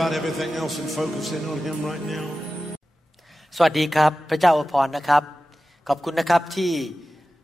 about everything else and focus in on Him right now. สวัสดีครับ พระเจ้าอวยพรนะครับ ขอบคุณนะครับที่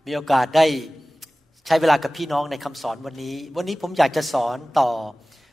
มีโอกาสได้ใช้เวลากับพี่น้องในคำสอนวันนี้ วันนี้ผมอยากจะสอนต่อ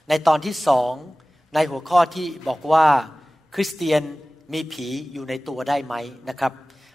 ในตอนที่สองในหัวข้อที่บอกว่าคริสเตียนมีผีอยู่ในตัวได้ไหมนะครับ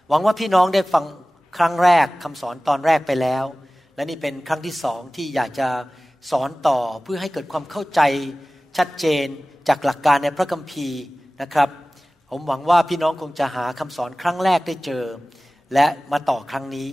หวังว่าพี่น้องได้ฟังครั้งแรกคำสอนตอนแรกไปแล้ว และนี่เป็นครั้งที่สองที่อยากจะสอนต่อเพื่อให้เกิดความเข้าใจชัดเจน จากหลักการในพระคัมภีร์นะครับ ผมหวังว่าพี่น้องคงจะหาคำสอนครั้งแรกได้เจอ และมาต่อครั้งนี้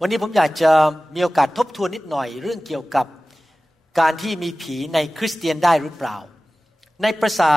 วันนี้ผมอยากจะมีโอกาสทบทวนนิดหน่อย เรื่องเกี่ยวกับการที่มีผีในคริสเตียนได้หรือเปล่า ในภาษา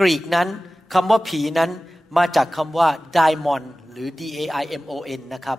กรีกนั้นคำว่าผีนั้นมาจากคำว่า daimon หรือ d a i m o n นะครับ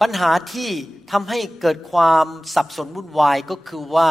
ปัญหาที่ทำให้เกิดความสับสนวุ่นวายก็คือว่า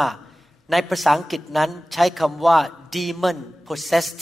ในภาษาอังกฤษนั้นใช้คำว่า demon possessed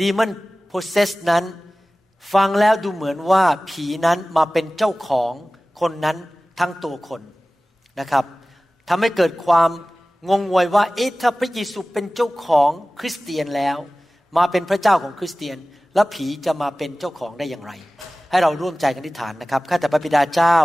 demon possessed นั้น ฟังแล้วดูเหมือนว่าผีนั้นมาเป็นเจ้าของคนนั้นทั้งตัวคนนะครับทำให้เกิดความงงงวยว่าเอ๊ะถ้าพระเยซูเป็นเจ้าของคริสเตียนแล้ว มาเป็นพระเจ้าของคริสเตียน แล้วผีจะมาเป็นเจ้าของได้อย่างไร ให้เราร่วมใจกันอธิษฐานนะครับข้าแต่พระบิดาเจ้า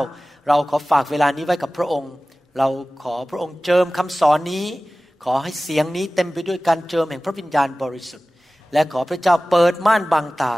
เราขอฝากเวลานี้ไว้กับพระองค์ เราขอพระองค์เจิมคำสอนนี้ ขอให้เสียงนี้เต็มไปด้วยการเจิมแห่งพระวิญญาณบริสุทธิ์ และขอพระเจ้าเปิดม่านบังตา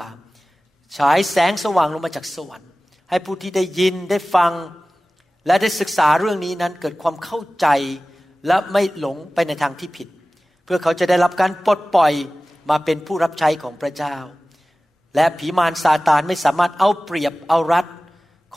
ฉายแสงสว่างลงมาจากสวรรค์ ให้ผู้ที่ได้ยินได้ฟัง และได้ศึกษาเรื่องนี้นั้นเกิดความเข้าใจและไม่หลงไปในทางที่ผิด เพื่อเขาจะได้รับการปลดปล่อยมาเป็นผู้รับใช้ของพระเจ้า และผีมารซาตานไม่สามารถเอาเปรียบเอารัด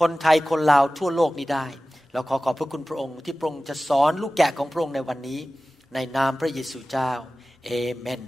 คนไทยคนลาวทั่วโลกนี้ได้ เราขอขอบพระคุณพระองค์ที่พระองค์จะสอนลูกแกะของพระองค์ในวันนี้ ในนามพระเยซูเจ้าเอเมน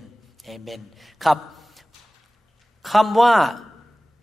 เอเมนครับคำว่า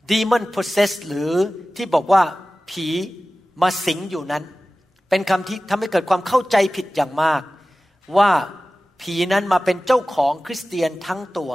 demon possess หรือที่บอกว่าผีมาสิงอยู่นั้น เป็นคำที่ทำให้เกิดความเข้าใจผิดอย่างมาก ว่าผีนั้นมาเป็นเจ้าของคริสเตียนทั้งตัว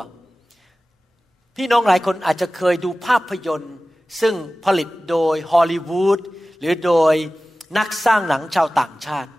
พี่น้องหลายคนอาจจะเคยดูภาพยนตร์ ซึ่งผลิตโดยฮอลลีวูดหรือโดยนักสร้างหนังชาวต่างชาติ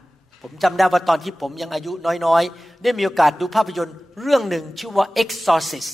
ผมจำได้ว่าตอนที่ผมยังอายุน้อยๆ ได้มีโอกาสดูภาพยนตร์เรื่องหนึ่งชื่อว่า Exorcist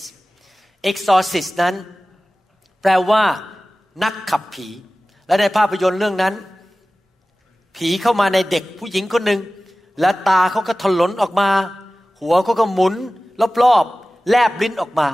Exorcist นั้น แปลว่า นักขับผี และในภาพยนตร์เรื่องนั้น ผีเข้ามาในเด็กผู้หญิงคนหนึ่งและตาเขาก็ถลนออกมา หัวเขาก็หมุนรอบๆแลบลิ้นออกมา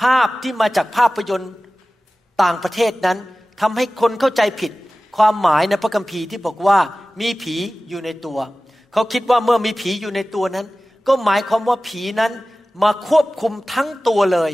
ภาพที่มาจากภาพยนตร์ต่างประเทศนั้นทำให้คนเข้าใจผิดความหมายในพระคัมภีร์ที่บอกว่า มีผีอยู่ในตัว เขาคิดว่าเมื่อมีผีอยู่ในตัวนั้น ก็หมายความว่าผีนั้นมาควบคุมทั้งตัวเลย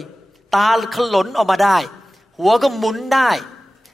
ตาขลนออกมาได้ หัวก็หมุนได้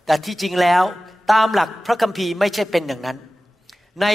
แต่ที่จริงแล้วตามหลักพระคัมภีร์ไม่ใช่เป็นอย่างนั้น ใน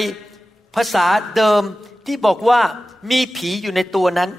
ภาษาเดิมที่บอกว่ามีผีอยู่ในตัวนั้น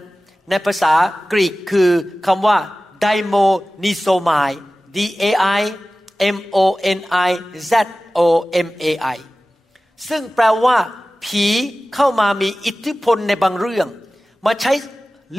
ในภาษากรีกคือคำว่า daimoniomai d a i m o n i z o m a i ซึ่งแปลว่า ผีเข้ามามีอิทธิพลในบางเรื่อง มาใช้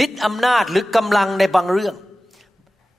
ฤทธิ์อำนาจหรือกำลังในบางเรื่อง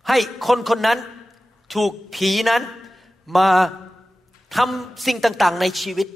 ให้คนคนนั้นถูกผีนั้นมาทำสิ่งต่างๆ ในชีวิต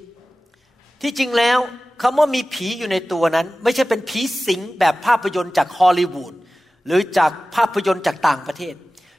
ที่จริงแล้วคำว่ามีผีอยู่ในตัวนั้น ไม่ใช่เป็นผีสิงแบบภาพยนตร์จากฮอลลีวูดหรือจากภาพยนตร์จากต่างประเทศ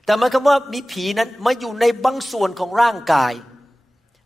แต่หมายความว่ามีผีนั้นมาอยู่ในบางส่วนของร่างกาย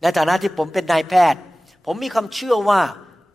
ในฐานะที่ผมเป็นนายแพทย์ ผมมีความเชื่อว่า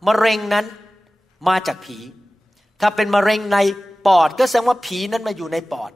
มะเร็งนั้นมาจากผี ถ้าเป็นมะเร็งในปอดก็แสดงว่าผีนั้นมาอยู่ในปอด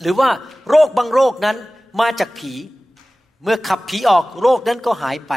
หรือว่าโรคบางโรคนั้นมาจากผี เมื่อขับผีออกโรคนั้นก็หายไป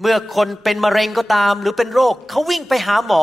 เมื่อคนเป็นมะเร็งก็ตาม หรือเป็นโรคเขาวิ่งไปหาหมอ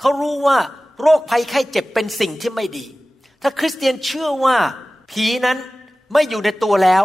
เขารู้ว่าโรคภัยไข้เจ็บเป็นสิ่งที่ไม่ดี ถ้าคริสเตียนเชื่อว่าผีนั้น ไม่อยู่ในตัวแล้ว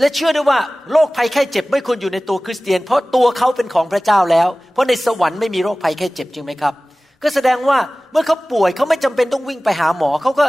และเชื่อด้วยว่าโรคภัยไข้เจ็บไม่ควรอยู่ในตัวคริสเตียน เพราะตัวเขาเป็นของพระเจ้าแล้ว เพราะในสวรรค์ไม่มีโรคภัยไข้เจ็บจริงไหมครับ ก็แสดงว่าเมื่อเขาป่วยเขาไม่จำเป็นต้องวิ่งไปหาหมอเขาก็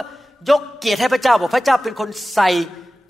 ยกเกียรติให้พระเจ้าบอกพระเจ้าเป็นคนใส่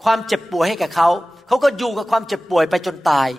ความเจ็บป่วยให้กับเขาเขาก็อยู่กับความเจ็บป่วยไปจนตาย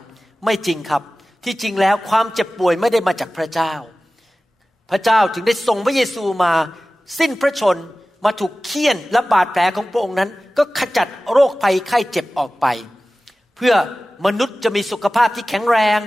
ไม่จริงครับ ที่จริงแล้วความเจ็บป่วยไม่ได้มาจากพระเจ้า พระเจ้าจึงได้ส่งพระเยซูมา สิ้นพระชน มาถูกเคี่ยนและบาดแผลของพระองค์นั้น ก็ขจัดโรคภัยไข้เจ็บออกไป เพื่อมนุษย์จะมีสุขภาพที่แข็งแรง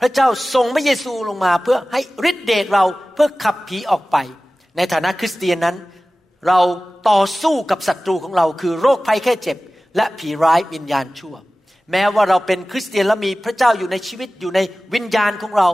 พระเจ้าส่งพระเยซูลงมา เพื่อให้ฤทธิเดชเราเพื่อขับผีออกไป ในฐานะคริสเตียนนั้น เราต่อสู้กับศัตรูของเราคือโรคภัยแค่เจ็บ และผีร้ายวิญญาณชั่ว แม้ว่าเราเป็นคริสเตียนและมีพระเจ้าอยู่ในชีวิตอยู่ในวิญญาณของเรา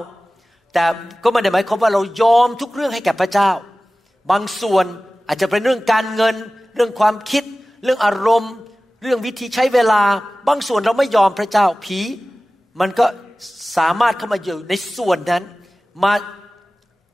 แต่ก็ไม่ได้หมายความว่าเรายอมทุกเรื่องให้แก่พระเจ้า บางส่วน อาจจะเป็นเรื่องการเงิน เรื่องความคิด เรื่องอารมณ์ เรื่องวิธีใช้เวลา บางส่วนเราไม่ยอมพระเจ้าผี มันก็สามารถเข้ามาอยู่ในส่วนนั้น มา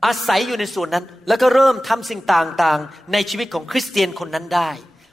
อาศัยอยู่ในส่วนนั้น แล้วก็เริ่มทำสิ่งต่างๆ ในชีวิตของคริสเตียนคนนั้นได้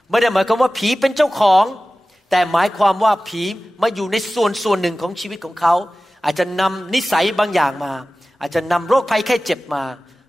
ไม่ได้หมายความว่าผีเป็นเจ้าของ แต่หมายความว่าผีมาอยู่ในส่วนส่วนหนึ่งของชีวิตของเขา อาจจะนำนิสัยบางอย่างมา อาจจะนำโรคภัยแค่เจ็บมา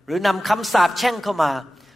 หรือนำคำสาปแช่งเข้ามา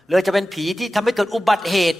หรือจะเป็นผีที่ทำให้เกิดอุบัติเหตุ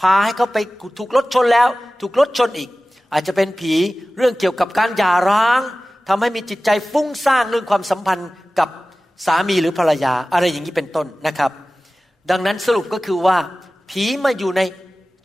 พาให้เขาไปถูกรถชนแล้ว ถูกรถชนอีก อาจจะเป็นผีเรื่องเกี่ยวกับการหย่าร้างทำให้มีจิตใจฟุ้งซ่านเรื่องความสัมพันธ์กับสามีหรือภรรยาอะไรอย่างนี้เป็นต้นนะครับ ดังนั้นสรุปก็คือว่า ผีมาอยู่ใน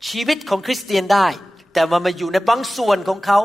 ชีวิตของคริสเตียนได้ แต่มันมาอยู่ในบางส่วนของเขา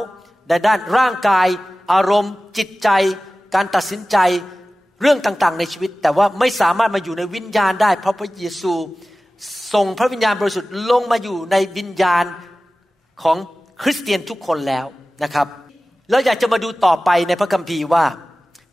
ในด้านร่างกาย อารมณ์ จิตใจ การตัดสินใจ เรื่องต่างๆ ในชีวิต แต่ว่าไม่สามารถมาอยู่ในวิญญาณได้ เพราะพระเยซูส่งพระวิญญาณบริสุทธิ์ลงมาอยู่ในวิญญาณของคริสเตียนทุกคนแล้วนะครับ แล้วอยากจะมาดูต่อไปในพระคัมภีร์ว่า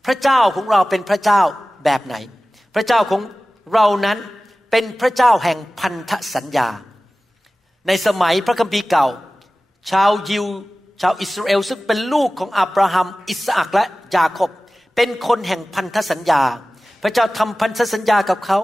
พระเจ้าของเราเป็นพระเจ้าแบบไหน พระเจ้าของเรานั้นเป็นพระเจ้าแห่งพันธสัญญา ในสมัยพระคัมภีร์เก่า ชาวยิว ชาวอิสราเอลซึ่งเป็นลูกของอับราฮัม อิสอักและยาคบ เป็นคนแห่งพันธสัญญา พระเจ้าทำพันธสัญญากับเขา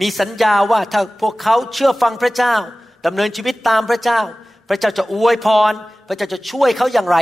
มีสัญญาว่าถ้าพวกเขาเชื่อฟังพระเจ้าดำเนินชีวิตตามพระเจ้า พระเจ้าจะอวยพร พระเจ้าจะช่วยเขาอย่างไร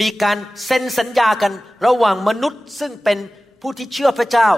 มีการเซ็นสัญญากันระหว่างมนุษย์ ซึ่งเป็นผู้ที่เชื่อพระเจ้า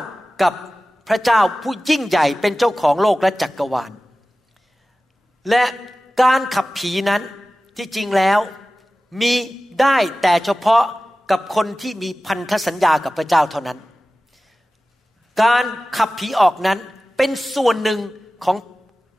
กับพระเจ้าผู้ยิ่งใหญ่เป็นเจ้าของโลกและจักกรวาล และการขับผีนั้นที่จริงแล้วมีได้แต่เฉพาะ กับคนที่มีพันธสัญญากับพระเจ้าเท่านั้น การขับผีออกนั้นเป็นส่วนหนึ่งของ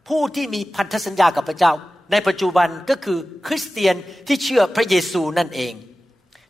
ผู้ที่มีพันธสัญญากับพระเจ้า ในปัจจุบันก็คือคริสเตียนที่เชื่อพระเยซูนั่นเอง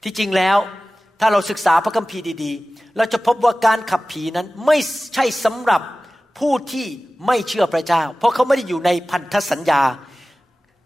ที่จริงแล้วถ้าเราศึกษาพระคัมภีร์ดีๆ เราจะพบว่าการขับผีนั้นไม่ใช่สำหรับผู้ที่ไม่เชื่อพระเจ้า เพราะเขาไม่ได้อยู่ในพันธสัญญา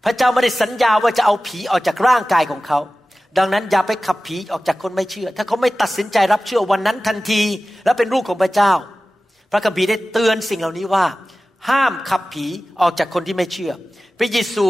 พระเจ้าไม่ได้สัญญาว่าจะเอาผีออกจากร่างกายของเขา ดังนั้นอย่าไปขับผีออกจากคนไม่เชื่อ ถ้าเขาไม่ตัดสินใจรับเชื่อวันนั้นทันที และเป็นลูกของพระเจ้า พระคัมภีร์ได้เตือนสิ่งเหล่านี้ว่า ห้ามขับผีออกจากคนที่ไม่เชื่อ พระเยซู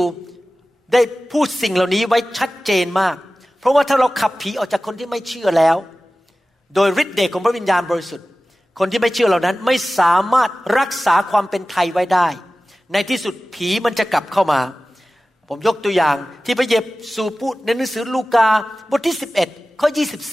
ได้พูดสิ่งเหล่านี้ไว้ชัดเจนมาก เพราะว่าถ้าเราขับผีออกจากคนที่ไม่เชื่อแล้ว โดยฤทธิ์เดชของพระวิญญาณบริสุทธิ์ คนที่ไม่เชื่อเหล่านั้นไม่สามารถรักษาความเป็นไทยไว้ได้ ในที่สุดผีมันจะกลับเข้ามา ผมยกตัวอย่างที่พระเยซูพูดในหนังสือลูกาบทที่ 11 ข้อ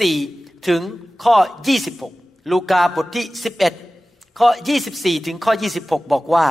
24 ถึงข้อ 26 ลูกาบทที่ 11 ข้อ 24 ถึงข้อ 26 บอกว่า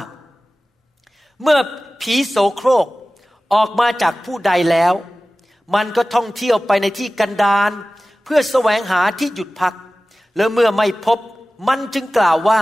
เมื่อผีโสโครกออกมาจากผู้ใดแล้ว มันก็ท่องเที่ยวไปในที่กันดารเพื่อแสวงหาที่หยุดพัก แล้วเมื่อไม่พบมันจึงกล่าวว่า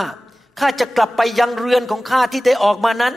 ข้าจะกลับไปยังเรือนของข้าที่ได้ออกมานั้น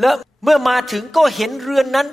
แล้ว เมื่อมาถึงก็เห็นเรือนนั้น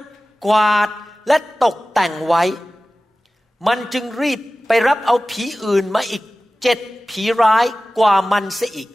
กวาดและตกแต่งไว้ มันจึงรีบไปรับเอาผีอื่นมาอีกเจ็ดผีร้ายกว่ามันเสียอีก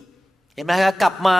เห็นไหมครับกลับมา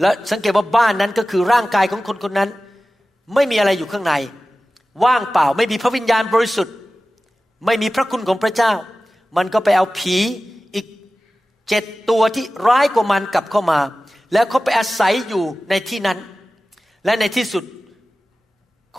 แล้วสังเกตว่าบ้านนั้นก็คือร่างกายของคนคนนั้น ไม่มีอะไรอยู่ข้างใน ว่างเปล่าไม่มีพระวิญญาณบริสุทธิ์ ไม่มีพระคุณของพระเจ้า มันก็ไปเอาผีอีกเจ็ดตัวที่ร้ายกว่ามันกลับเข้ามา แล้วเขาไปอาศัยอยู่ในที่นั้น และในที่สุด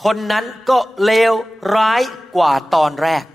คนนั้นก็เลวร้ายกว่าตอนแรก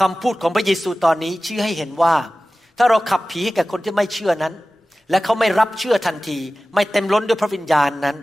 คำพูดของพระเยซูตอนนี้ชี้ให้เห็นว่า ถ้าเราขับผีให้กับคนที่ไม่เชื่อนั้น และเขาไม่รับเชื่อทันที ไม่เต็มล้นด้วยพระวิญญาณนั้น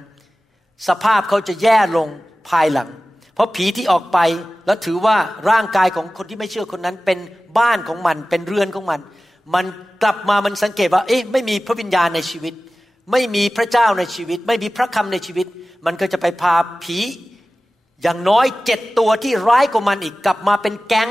สภาพเขาจะแย่ลงภายหลัง เพราะผีที่ออกไปแล้วถือว่าร่างกายของคนที่ไม่เชื่อคนนั้น เป็นบ้านของมันเป็นเรือนของมัน มันกลับมามันสังเกตว่า เอ๊ะไม่มีพระวิญญาณในชีวิต ไม่มีพระเจ้าในชีวิต ไม่มีพระคำในชีวิต มันก็จะไปพาผีอย่างน้อยเจ็ดตัวที่ร้ายกว่ามันอีกกลับมาเป็นแก๊ง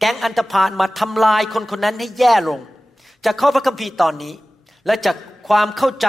แก๊งอันตรพานมาทำลายคนคนนั้นให้แย่ลง จากข้อพระคัมภีร์ตอนนี้ และจากความเข้าใจ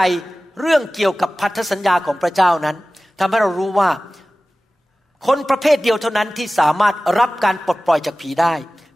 เรื่องเกี่ยวกับพันธสัญญาของพระเจ้านั้นทำให้เรารู้ว่าคนประเภทเดียวเท่านั้นที่สามารถรับการปลดปล่อยจากผีได้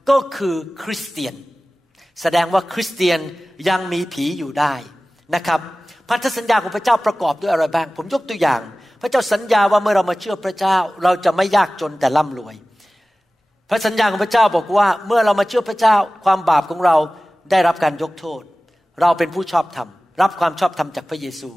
ก็คือคริสเตียน แสดงว่าคริสเตียนยังมีผีอยู่ได้นะครับ พันธสัญญาของพระเจ้าประกอบด้วยอะไรบ้าง ผมยกตัวอย่าง พระเจ้าสัญญาว่าเมื่อเรามาเชื่อพระเจ้า เราจะไม่ยากจนแต่ร่ำรวย พระสัญญาของพระเจ้าบอกว่าเมื่อเรามาเชื่อพระเจ้า ความบาปของเราได้รับการยกโทษ เราเป็นผู้ชอบธรรมรับความชอบธรรมจากพระเยซู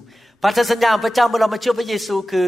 พันธสัญญาของพระเจ้าเมื่อเรามาเชื่อพระเยซูคือ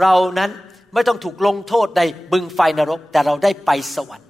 เรานั้นไม่ต้องถูกลงโทษในบึงไฟนรก แต่เราได้ไปสวรรค์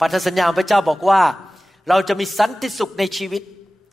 พันธสัญญาของพระเจ้าบอกว่า เราจะมีสันติสุขในชีวิต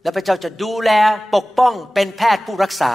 และพระเจ้าจะดูแลปกป้องเป็นแพทย์ผู้รักษา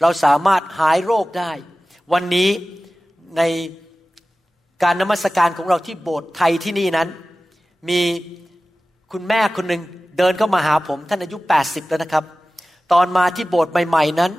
เราสามารถหายโรคได้ วันนี้ในการนมัสการของเราที่โบสถ์ไทยที่นี่นั้น มีคุณแม่คนหนึ่งเดินเข้ามาหาผม ท่านอายุ 80 แล้วนะครับ ตอนมาที่โบสถ์ใหม่ ๆนั้น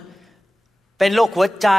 เป็นโรคหัวใจ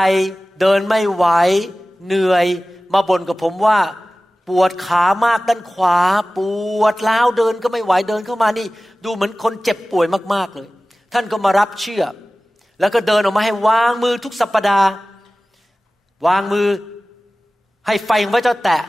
เดินไม่ไหวเหนื่อย มาบ่นกับผมว่า ปวดขามากด้านขวา ปวดล้าวเดินก็ไม่ไหวเดินเข้ามานี่ ดูเหมือนคนเจ็บป่วยมากๆเลย ท่านก็มารับเชื่อ แล้วก็เดินออกมาให้วางมือทุกสัปปดาห์ วางมือให้ไฟของพระเจ้าแตะ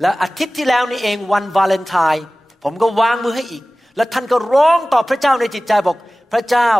และอาทิตย์ที่แล้วนี่เองวันวาเลนไทน์ผมก็วางมือให้อีก แล้วท่านก็ร้องต่อพระเจ้าในจิตใจบอกพระเจ้า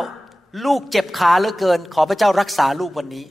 ลูกเจ็บขาเหลือเกิน ขอพระเจ้ารักษาลูกวันนี้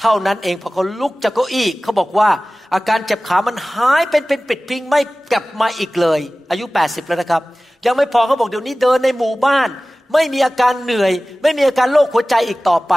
เท่านั้นเองพอเขาลุกจากเก้าอี้เขาบอกว่า อาการเจ็บขามันหายเป็นเป็นปิดพิงไม่กลับมาอีกเลย อายุ 80 แล้วนะครับ ยังไม่พอเขาบอกเดี๋ยวนี้เดินในหมู่บ้าน ไม่มีอาการเหนื่อย ไม่มีอาการโรคหัวใจอีกต่อไป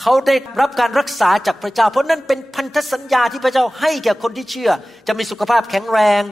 เขาได้รับการรักษาจากพระเจ้า เพราะนั่นเป็นพันธสัญญาที่พระเจ้าให้แก่คนที่เชื่อ จะมีสุขภาพแข็งแรง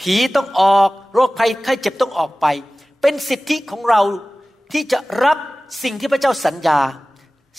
ผีต้องออก โรคภัยไข้เจ็บต้องออกไป เป็นสิทธิของเราที่จะรับสิ่งที่พระเจ้าสัญญา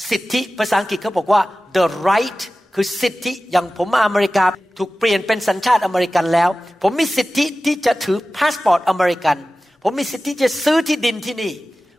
สิทธิภาษาอังกฤษเขาบอกว่า the right คือสิทธิอย่างผมมาอเมริกาถูกเปลี่ยนเป็นสัญชาติอเมริกันแล้ว ผมมีสิทธิที่จะถือพาสปอร์ตอเมริกัน ผมมีสิทธิจะซื้อที่ดินที่นี่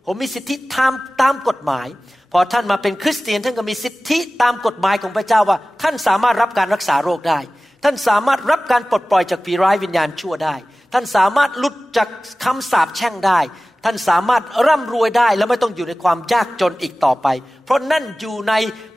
ผมมีสิทธิตามตามกฎหมาย พอท่านมาเป็นคริสเตียนท่านก็มีสิทธิตามกฎหมายของพระเจ้าว่า ท่านสามารถรับการรักษาโรคได้ ท่านสามารถรับการปลดปล่อยจากผีร้ายวิญญาณชั่วได้ ท่านสามารถหลุดจากคำสาปแช่งได้ ท่านสามารถร่ำรวยได้แล้วไม่ต้องอยู่ในความยากจนอีกต่อไป เพราะนั่นอยู่ใน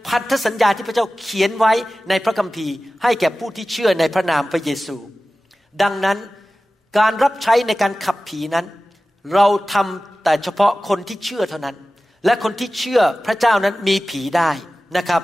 พันธสัญญาที่พระเจ้าเขียนไว้ในพระคัมภีร์ ให้แก่ผู้ที่เชื่อในพระนามพระเยซู ดังนั้นการรับใช้ในการขับผีนั้น เราทำแต่เฉพาะคนที่เชื่อเท่านั้น และคนที่เชื่อพระเจ้านั้นมีผีได้นะครับ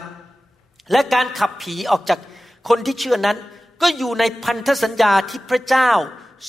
และการขับผีออกจากคนที่เชื่อนั้น ก็อยู่ในพันธสัญญาที่พระเจ้า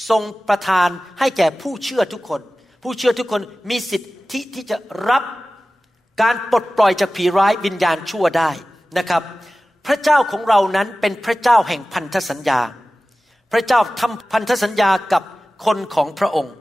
ทรงประทานให้แก่ผู้เชื่อทุกคน ผู้เชื่อทุกคนมีสิทธิที่จะรับการปลดปล่อยจากผีร้ายวิญญาณชั่วได้นะครับ พระเจ้าของเรานั้นเป็นพระเจ้าแห่งพันธสัญญา พระเจ้าทำพันธสัญญากับคนของพระองค์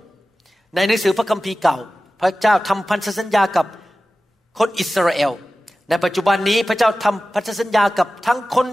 ในหนังสือพระคัมภีร์เก่า พระเจ้าทำพันธสัญญากับคนอิสราเอล ในปัจจุบันนี้พระเจ้าทำพันธสัญญากับทั้งคน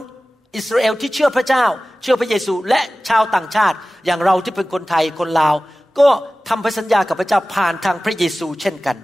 อิสราเอลที่เชื่อพระเจ้า เชื่อพระเยซู และชาวต่างชาติ อย่างเราที่เป็นคนไทยคนลาว ก็ทำพันธสัญญากับพระเจ้าผ่านทางพระเยซูเช่นกัน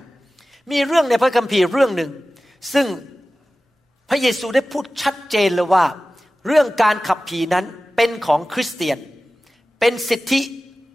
มีเรื่องในพระคัมภีร์เรื่องหนึ่ง ซึ่งพระเยซูได้พูดชัดเจนเลยว่า เรื่องการขับผีนั้นเป็นของคริสเตียน เป็นสิทธิ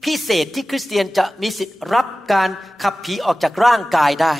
พิเศษที่คริสเตียนจะมีสิทธิ์รับการขับผีออกจากร่างกายได้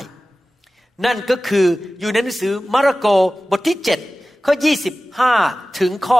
นั่นก็คืออยู่ในหนังสือมาระโกบทที่ 7 ข้อ 25 ถึงข้อ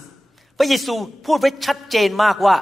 30 พระเยซูพูดไว้ชัดเจนมากว่า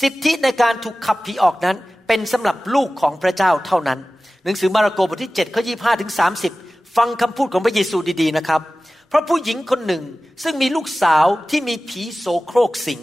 สิทธิในการถูกขับผีออกนั้น เป็นสำหรับลูกของพระเจ้าเท่านั้น หนังสือมาระโกบทที่7ข้อ25ถึง30ฟังคำพูดของพระเยซูดีๆนะครับ เพราะผู้หญิงคนหนึ่งซึ่งมีลูกสาวที่มีผีโสโครกสิง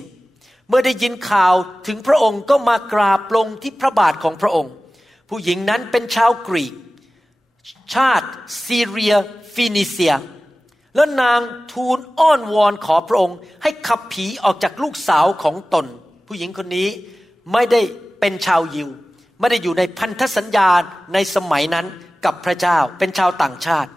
เมื่อได้ยินข่าวถึงพระองค์ก็มากราบลงที่พระบาทของพระองค์ ผู้หญิงนั้นเป็นชาวกรีก ชาติซีเรียฟินิเซีย แล้วนางทูลอ้อนวอนขอพระองค์ให้ขับผีออกจากลูกสาวของตน ผู้หญิงคนนี้ไม่ได้เป็นชาวยิว ไม่ได้อยู่ในพันธสัญญาในสมัยนั้นกับพระเจ้าเป็นชาวต่างชาติ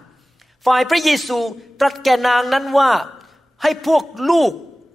ฝ่ายพระเยซูตรัสแก่นางนั้นว่าให้พวกลูก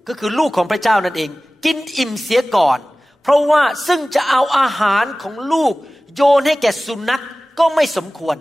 ก็คือลูกของพระเจ้านั่นเอง กินอิ่มเสียก่อน เพราะว่าซึ่งจะเอาอาหารของลูกโยนให้แก่สุนัขกก็ไม่สมควร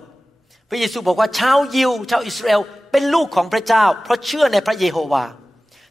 พระเยซูบอกว่าชาวยิว ชาวอิสราเอลเป็นลูกของพระเจ้า เพราะเชื่อในพระเยโฮวา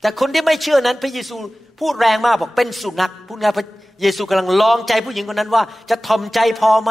แต่คนที่ไม่เชื่อนั้นพระเยซู พูดแรงมากบอกเป็นสุนัขพูดง่ายพระเยซูกำลังลองใจผู้หญิงคนนั้นว่า จะทอมใจพอไหม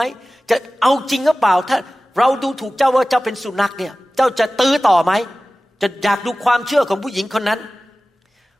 จะเอาจริงหรือเปล่า ถ้าเราดูถูกเจ้าว่าเจ้าเป็นสุนัขเนี่ย เจ้าจะตื้อต่อไหมจะอยากดูความเชื่อของผู้หญิงคนนั้น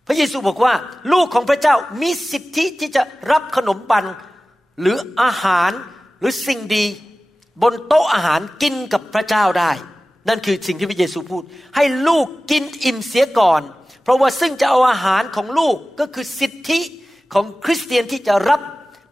พระเยซูบอกว่า ลูกของพระเจ้ามีสิทธิที่จะรับขนมปังหรืออาหารหรือสิ่งดี บนโต๊ะอาหารกินกับพระเจ้าได้ นั่นคือสิ่งที่พระเยซูพูด ให้ลูกกินอิ่มเสียก่อน เพราะว่าซึ่งจะเอาอาหารของลูกก็คือสิทธิของคริสเตียนที่จะรับ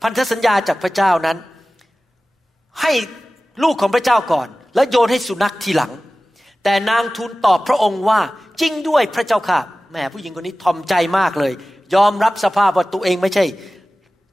พันธสัญญาจากพระเจ้านั้น ให้ลูกของพระเจ้าก่อน แล้วโยนให้สุนัขทีหลัง แต่นางทูลตอบพระองค์ว่าจริงด้วยพระเจ้าค่ะแม่ผู้หญิงคนนี้ทอมใจมากเลย ยอมรับสภาพว่าตัวเองไม่ใช่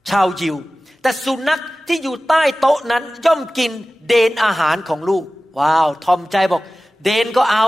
ชาวยิว แต่สุนัขที่อยู่ใต้โต๊ะนั้นย่อมกินเดนอาหารของลูก ว้าว ทอมใจบอก เดนก็เอา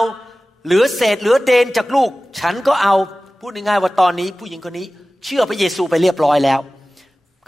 เหลือเศษเหลือเดนจากลูก ฉันก็เอาพูดง่ายๆว่าตอนนี้ ผู้หญิงคนนี้ เชื่อพระเยซูไปเรียบร้อยแล้ว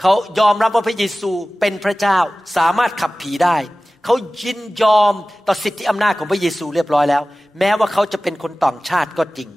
เขายอมรับว่าพระเยซูเป็นพระเจ้าสามารถขับผีได้ เขายินยอมต่อสิทธิอำนาจของพระเยซูเรียบร้อยแล้ว แม้ว่าเขาจะเป็นคนต่างชาติก็จริง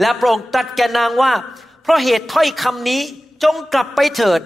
และพระองค์ตรัสแกนางว่า เพราะเหตุถ้อยคำนี้จงกลับไปเถิด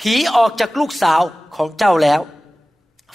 ผีออกจากลูกสาวของเจ้าแล้ว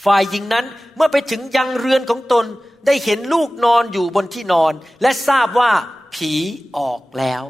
ฝ่ายหญิงนั้นเมื่อไปถึงยังเรือนของตน ได้เห็นลูกนอนอยู่บนที่นอน และทราบว่าผีออกแล้ว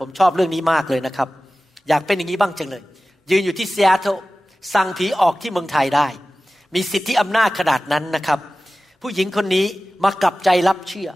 ผมชอบเรื่องนี้มากเลยนะครับ อยากเป็นอย่างนี้บ้างจังเลย ยืนอยู่ที่เซียโตสั่งผีออกที่เมืองไทยได้ มีสิทธิอำนาจขนาดนั้นนะครับ ผู้หญิงคนนี้มากลับใจรับเชื่อ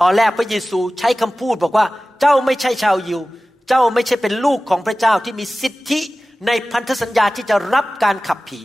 ตอนแรกพระเยซูใช้คำพูดบอกว่า เจ้าไม่ใช่ชาวยิว เจ้าไม่ใช่เป็นลูกของพระเจ้าที่มีสิทธิในพันธสัญญาที่จะรับการขับผี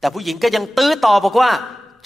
แต่ผู้หญิงก็ยังตื้อต่อบอกว่า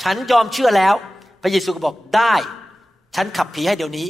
ฉันยอมเชื่อแล้ว พระเยซูก็บอกได้ ฉันขับผีให้เดี๋ยวนี้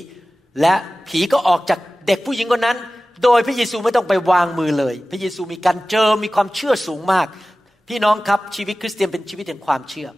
และผีก็ออกจากเด็กผู้หญิงคนนั้น โดยพระเยซูไม่ต้องไปวางมือเลย พระเยซูมีการเจอมีความเชื่อสูงมาก พี่น้องครับชีวิตคริสเตียนเป็นชีวิตแห่งความเชื่อ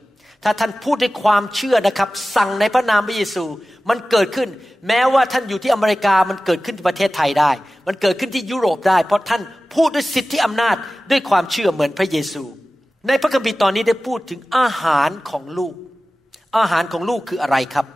ถ้าท่านพูดด้วยความเชื่อนะครับ สั่งในพระนามพระเยซูมันเกิดขึ้น แม้ว่าท่านอยู่ที่อเมริกามันเกิดขึ้นที่ประเทศไทยได้ มันเกิดขึ้นที่ยุโรปได้ เพราะท่านพูดด้วยสิทธิอำนาจด้วยความเชื่อเหมือนพระเยซู ในพระคัมภีร์ตอนนี้ได้พูดถึงอาหารของลูก อาหารของลูกคืออะไรครับ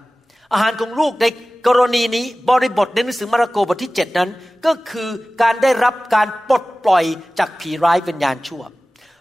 อาหารของลูกในกรณีนี้บริบทในหนังสือมาระโกบทที่ 7 นั้น ก็คือการได้รับการปลดปล่อยจากผีร้ายวิญญาณชั่ว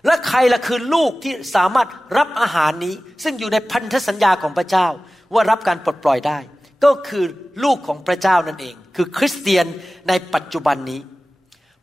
และใครล่ะคือลูกที่สามารถรับอาหารนี้ ซึ่งอยู่ในพันธสัญญาของพระเจ้า ว่ารับการปลดปล่อยได้ ก็คือลูกของพระเจ้านั่นเอง คือคริสเตียนในปัจจุบันนี้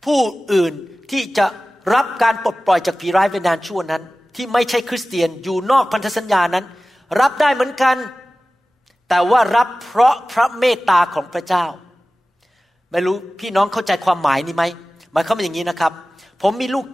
ผู้อื่นที่จะรับการปลดปล่อยจากผีร้ายวิญญาณชั่วนั้น ที่ไม่ใช่คริสเตียนอยู่นอกพันธสัญญานั้น รับได้เหมือนกัน แต่ว่ารับเพราะพระเมตตาของพระเจ้า ไม่รู้พี่น้องเข้าใจความหมายนี้ไหมหมายความว่าอย่างนี้นะครับ ผมมีลูก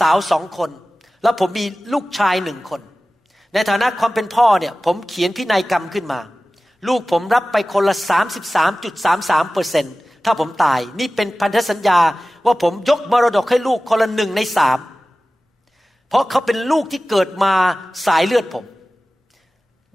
สาวสองคน แล้วผมมีลูกชายหนึ่งคน ในฐานะความเป็นพ่อเนี่ย ผมเขียนพินัยกรรมขึ้นมา ลูกผมรับไปคนละ 33.33เปอร์เซ็นถ้าผมตาย นี่เป็นพันธสัญญาว่าผมยกมรดกให้ลูกคนละหนึ่งในสามเพราะเขาเป็นลูกที่เกิดมาสายเลือดผม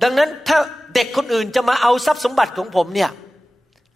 ดังนั้นถ้าเด็กคนอื่นจะมาเอาทรัพย์สมบัติของผมเนี่ย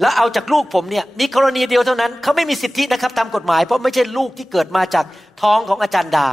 แล้วเอาจากลูกผมเนี่ยมีกรณีเดียวเท่านั้นเขาไม่มีสิทธินะครับตามกฎหมายเพราะไม่ใช่ลูกที่เกิดมาจากท้องของอาจารย์ดา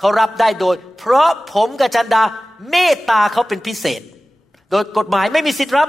เขารับได้โดย เพราะผมกับอาจารย์ดาเมตตาเขาเป็นพิเศษ โดยกฎหมายไม่มีสิทธิ์รับ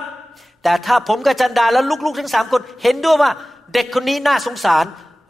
แต่ถ้าผมกับอาจารย์ดาแล้วลูกๆทั้งสามคนเห็นด้วยว่าเด็กคนนี้น่าสงสาร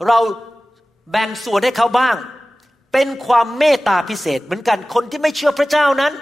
เราแบ่งส่วนให้เขาบ้าง เป็นความเมตตาพิเศษ เหมือนกันคนที่ไม่เชื่อพระเจ้านั้น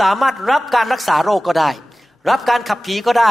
สามารถรับการรักษาโรคก็ได้ รับการขับผีก็ได้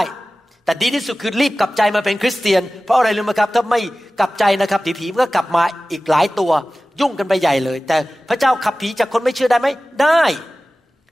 แต่ดีที่สุดคือรีบกลับใจมาเป็นคริสเตียน เพราะอะไรรู้ไหมครับ ถ้าไม่กลับใจนะครับผีผีก็กลับมาอีกหลายตัว ยุ่งกันไปใหญ่เลย แต่พระเจ้าขับผีจากคนไม่เชื่อได้ไหมได้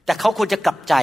แต่เขาควรจะกลับใจ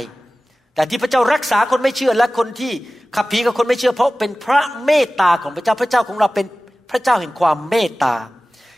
แต่ที่พระเจ้ารักษาคนไม่เชื่อและคนที่ขับผีกับคนไม่เชื่อ เพราะเป็นพระเมตตาของพระเจ้าพระเจ้าของเราเป็นพระเจ้าแห่งความเมตตา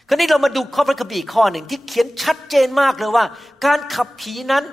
คราวนี้เรามาดูข้อพระคัมภีร์ข้อหนึ่งที่เขียนชัดเจนมากเลยว่า การขับผีนั้น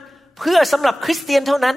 เพื่อสำหรับคริสเตียนเท่านั้น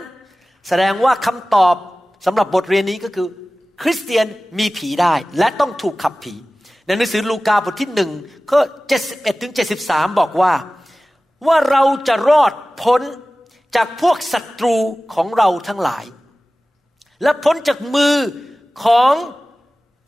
แสดงว่าคำตอบสำหรับบทเรียนนี้ก็คือ คริสเตียนมีผีได้ และต้องถูกขับผีในหนังสือลูกาบทที่หนึ่งข้อ71ถึง73 บอกว่า ว่าเราจะรอดพ้นจากพวกศัตรูของเราทั้งหลาย และพ้นจากมือของ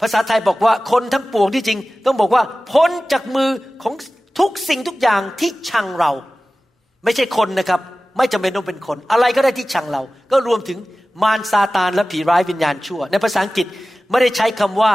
ภาษาไทยบอกว่าคนทั้งปวงที่จริง ต้องบอกว่า พ้นจากมือของทุกสิ่งทุกอย่างที่ชังเรา ไม่ใช่คนนะครับ ไม่จำเป็นต้องเป็นคน อะไรก็ได้ที่ชังเรา ก็รวมถึงมารซาตานและผีร้ายวิญญาณชั่ว ในภาษาอังกฤษไม่ได้ใช้คำว่า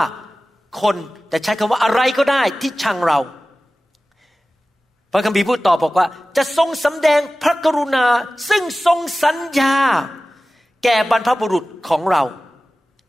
คนแต่ใช้คำว่าอะไรก็ได้ที่ชังเรา พระคัมภีร์พูดต่อบอกว่า จะทรงสำแดงพระกรุณา ซึ่งทรงสัญญา แก่บรรพบุรุษของเรา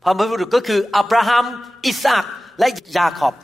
พระบรรพบุรุษก็คืออับราฮัม อิสอักและยาขอบ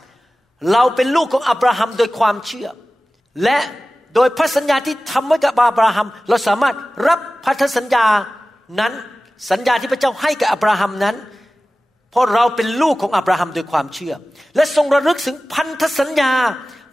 เราเป็นลูกของอับราฮัมโดยความเชื่อ และ โดยพระสัญญาที่ทำไว้กับอับราฮัม เราสามารถรับพันธสัญญานั้นสัญญาที่พระเจ้าให้กับอับราฮัมนั้น เพราะเราเป็นลูกของอับราฮัมโดยความเชื่อ และทรงระลึกถึงพันธสัญญา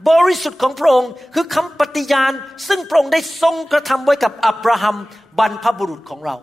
บริสุทธิ์ของพระองค์ คือคำปฏิญาณ ซึ่งพระองค์ได้ทรงกระทำไว้กับอับราฮัมบรรพบุรุษของเรา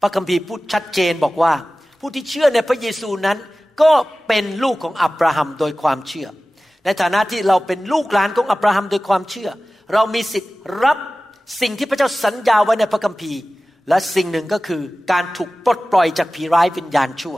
พระคัมภีร์พูดชัดเจนบอกว่า ผู้ที่เชื่อในพระเยซูนั้นก็เป็นลูกของอับราฮัมโดยความเชื่อ ในฐานะที่เราเป็นลูกหลานของอับราฮัมโดยความเชื่อ เรามีสิทธิ์รับสิ่งที่พระเจ้าสัญญาไว้ในพระคัมภีร์ และสิ่งหนึ่งก็คือการถูกปลดปล่อยจากผีร้ายวิญญาณชั่ว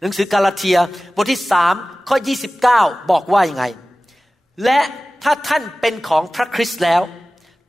หนังสือกาลาเทียบทที่สามข้อ 29 บอกว่ายังไง และถ้าท่านเป็นของพระคริสต์แล้ว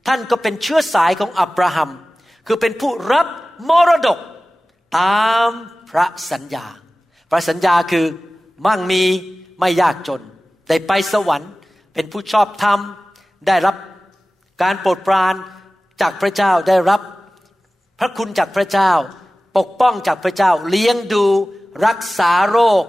ท่านก็เป็นเชื้อสายของอับราฮัม คือเป็นผู้รับมรดกตามพระสัญญา พระสัญญาคือมั่งมีไม่ยากจน ได้ไปสวรรค์ เป็นผู้ชอบธรรม ได้รับ การโปรดปรานจากพระเจ้าได้รับ พระคุณจากพระเจ้า ปกป้องจากพระเจ้า เลี้ยงดูรักษาโรค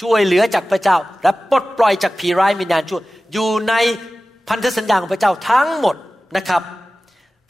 ช่วยเหลือจากพระเจ้า และปลดปล่อยจากผีร้ายวิญญาณชั่วอยู่ในพันธสัญญาของพระเจ้าทั้งหมดนะครับ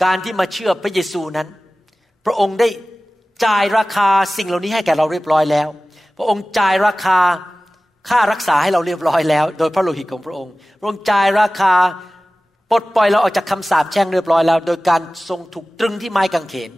การที่มาเชื่อพระเยซูนั้น พระองค์ได้จ่ายราคาสิ่งเหล่านี้ให้แก่เราเรียบร้อยแล้ว พระองค์จ่ายราคาค่ารักษาให้เราเรียบร้อยแล้ว โดยพระโลหิตของพระองค์ พระองค์จ่ายราคา ปลดปล่อยเราออกจากคำสาปแช่งเรียบร้อยแล้ว โดยการทรงถูกตรึงที่ไม้กางเขน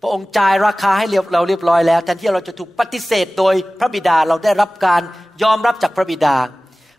พระองค์จ่ายราคาให้เราเรียบร้อยแล้วแทนที่เราจะถูกปฏิเสธโดยพระบิดาเราได้รับการยอมรับจากพระบิดา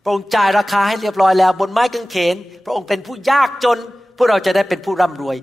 พระองค์จ่ายราคาให้เรียบร้อยแล้ว บนไม้กางเขน พระองค์เป็นผู้ยากจนพวกเราจะได้เป็นผู้ร่ำรวย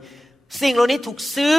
สิ่งเหล่านี้ถูกซื้อ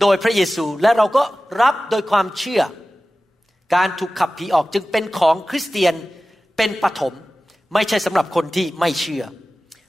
โดยพระเยซูและเราก็รับโดยความเชื่อ การถูกขับผีออกจึงเป็นของคริสเตียนเป็นปฐมไม่ใช่สำหรับคนที่ไม่เชื่อ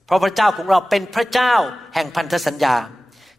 เพราะพระเจ้าของเราเป็นพระเจ้าแห่งพันธสัญญา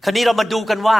คราวนี้เรามาดูกันว่า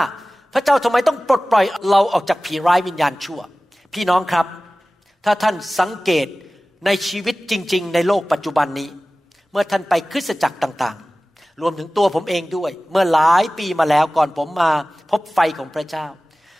พระเจ้าทำไมต้องปลดปล่อยเราออกจากผีร้ายวิญญาณชั่ว พี่น้องครับ ถ้าท่านสังเกตในชีวิตจริง ๆ ในโลกปัจจุบันนี้ เมื่อท่านไปคริสตจักรต่างๆ รวมถึงตัวผมเองด้วย เมื่อหลายปีมาแล้วก่อนผมมาพบไฟของพระเจ้า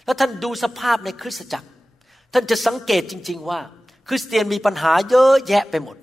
แล้วท่านดูสภาพในคริสตจักร ท่านจะสังเกตจริง ๆ ว่า คริสเตียนมีปัญหาเยอะแยะไปหมด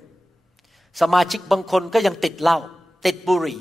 สมาชิกบางคนก็ยังติดเหล้า ติดบุหรี่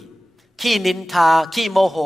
ขี้นินทา ขี้โมโห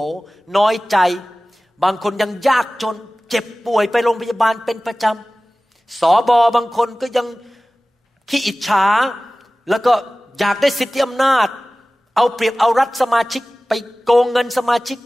น้อยใจ บางคนยังยากจน เจ็บป่วยไปโรงพยาบาลเป็นประจำสอบอบางคนก็ยังขี้อิจฉา แล้วก็อยากได้สิทธิอำนาจ เอาเปรียบเอารัดสมาชิก ไปโกงเงินสมาชิก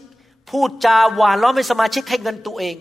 พูดจาหวานล้อมให้สมาชิกให้เงินตัวเอง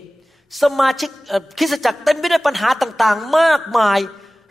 สมาชิกคริสตจักรเต็มไปด้วยปัญหาต่างๆ มากมาย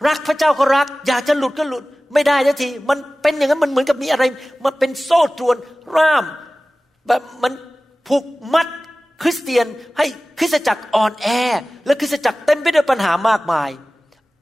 รักพระเจ้าก็รัก อยากจะหลุดก็หลุด ไม่ได้ทันทีมันเป็นอย่างนั้นมันเหมือนกับมีอะไรมันเป็นโซ่ตรวนร่ามแบบมันผูกมัดคริสเตียนให้คริสตจักรอ่อนแอ และคริสตจักรเต็มไปด้วยปัญหามากมาย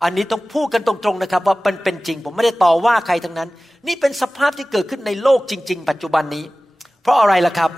อันนี้ต้องพูดกันตรงๆนะครับ ว่าเป็นเป็นจริง ผมไม่ได้ต่อว่าใครทั้งนั้น นี่เป็นสภาพที่เกิดขึ้นในโลกจริง ๆ ปัจจุบันนี้ เพราะอะไรล่ะครับ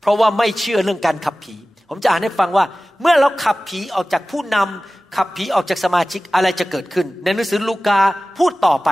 เพราะว่าไม่เชื่อเรื่องการขับผี ผมจะอ่านให้ฟังว่า เมื่อเราขับผีออกจากผู้นำขับผีออกจากสมาชิกอะไรจะเกิดขึ้น ในหนังสือลูกาพูดต่อไป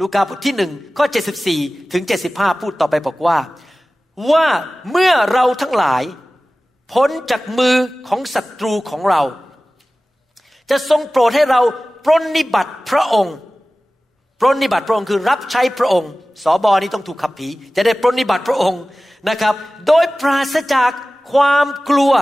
ลูกาบทที่หนึ่งข้อ 74 ถึง 75 พูดต่อไปบอกว่า ว่าเมื่อเราทั้งหลาย พ้นจากมือของศัตรูของเรา จะทรงโปรดให้เราปรนนิบัติพระองค์ปรนนิบัติพระองค์คือรับใช้พระองค์สอบอนี้ต้องถูกขับผี จะได้ปรนนิบัติพระองค์นะครับ โดยปราศจากความกลัว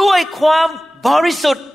ด้วยความบริสุทธิ์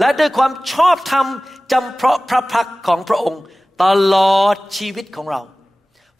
และด้วยความชอบธรรมจำเพราะพระพักของพระองค์ ตลอดชีวิตของเรา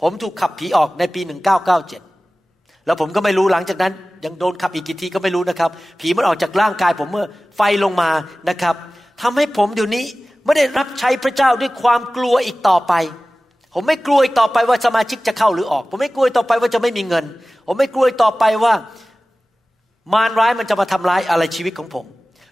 ผมถูกขับผีออกในปี 1997 แล้วผมก็ไม่รู้หลังจากนั้น ยังโดนขับอีกกี่ทีก็ไม่รู้นะครับ ผีมันออกจากร่างกายผมเมื่อไฟลงมานะครับทำให้ผมเดี๋ยวนี้ไม่ได้รับใช้พระเจ้าด้วยความกลัวอีกต่อไป ผมไม่กลัวอีกต่อไปว่าสมาชิกจะเข้าหรือออก ผมไม่กลัวต่อไปว่าจะไม่มีเงิน ผมไม่กลัวต่อไปว่ามารร้ายมันจะมาทำร้ายอะไรชีวิตของผม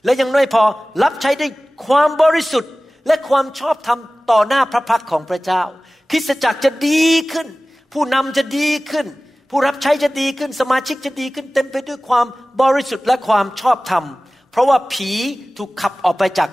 และยังไม่พอรับใช้ด้วยความบริสุทธิ์และความชอบธรรม ต่อหน้าพระพักของพระเจ้า คริสตจักรจะดีขึ้น ผู้นำจะดีขึ้น ผู้รับใช้จะดีขึ้น สมาชิกจะดีขึ้น เต็มไปด้วยความบริสุทธิ์และความชอบธรรม เพราะว่าผีถูกขับออกไปจาก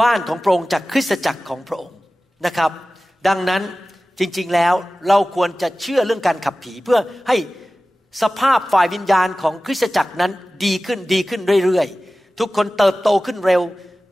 บ้านของพระองค์จากคริสตจักรของพระองค์นะครับ ดังนั้นจริงๆแล้วเราควรจะเชื่อเรื่องการขับผีเพื่อให้สภาพฝ่ายวิญญาณของคริสตจักรนั้นดีขึ้นดีขึ้นเรื่อยๆ ทุกคนเติบโตขึ้นเร็ว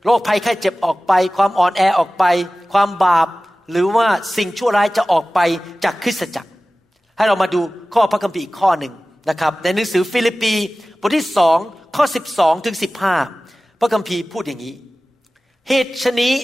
โรคภัยไข้เจ็บออกไป ความอ่อนแอออกไป ความบาป หรือว่าสิ่งชั่วร้ายจะออกไปจากคริสตจักร ให้เรามาดูข้อพระคัมภีร์อีกข้อหนึ่งนะครับ ในหนังสือฟิลิปปีบทที่สองข้อ 12ถึง15 พระคัมภีร์พูดอย่างนี้ เหตุชนี้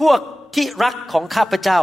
พวกที่รักของข้าพเจ้า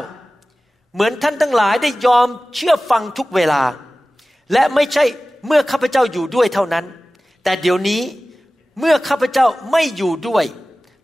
เหมือนท่านทั้งหลายได้ยอมเชื่อฟังทุกเวลา และไม่ใช่เมื่อข้าพเจ้าอยู่ด้วยเท่านั้น แต่เดี๋ยวนี้ เมื่อข้าพเจ้าไม่อยู่ด้วย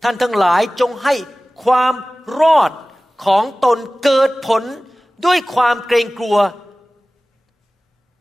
ท่านทั้งหลายจงให้ความรอดของตนเกิดผลด้วยความเกรงกลัว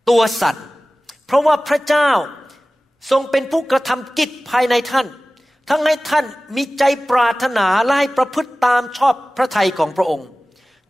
ตัวสัตว์ เพราะว่าพระเจ้าทรงเป็นผู้กระทำกิจภายในท่าน ทั้งให้ท่านมีใจปรารถนาและให้ประพฤติตามชอบพระทัยของพระองค์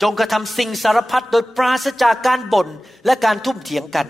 จงกระทำสิ่งสารพัดโดยปราศจากการบ่นและการทุ่มเถียงกัน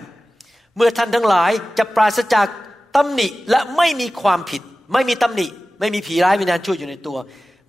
เมื่อท่านทั้งหลายจะปราศจาก ตำหนิและไม่มีความผิด ไม่มีตำหนิ ไม่มีผีร้ายวิญญาณชั่วอยู่ในตัว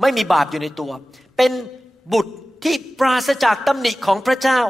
ไม่มีบาปอยู่ในตัว เป็นบุตรที่ปราศจากตำหนิของพระเจ้า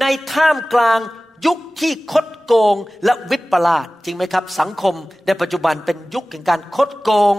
ในท่ามกลางยุคที่คดโกงและวิปลาสจริงไหมครับ สังคมในปัจจุบันเป็นยุคแห่งการคดโกง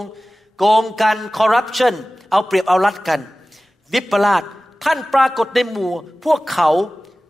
โกงกันคอร์รัปชันเอาเปรียบเอารัดกัน วิปลาสท่านปรากฏในหมู่ พวกเขา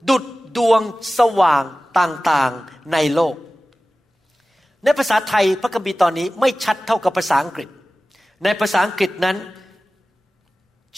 ดุดดวงสว่างต่างๆในโลก ในภาษาไทยพระคัมภีร์ตอนนี้ไม่ชัดเท่ากับภาษาอังกฤษ ในภาษาอังกฤษนั้น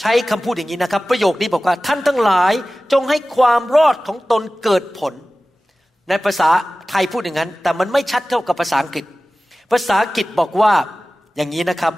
ใช้คำพูดอย่างนี้นะครับ ประโยคนี้บอกว่าท่านทั้งหลายจงให้ความรอดของตนเกิดผล ในภาษาไทยพูดอย่างนั้น แต่มันไม่ชัดเท่ากับภาษาอังกฤษ ภาษาอังกฤษบอกว่าอย่างนี้นะครับ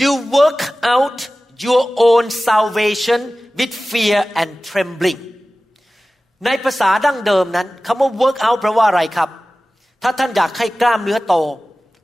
you work out your own salvation with fear and trembling ในภาษาดั้งเดิมนั้นคำว่า work out แปลว่าอะไรครับ ถ้าท่านอยากให้กล้ามเนื้อโต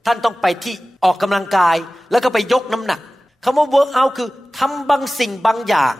ท่านต้องไปที่ออกกำลังกาย แล้วก็ไปยกน้ำหนักคำว่า work out คือทำบางสิ่งบางอย่าง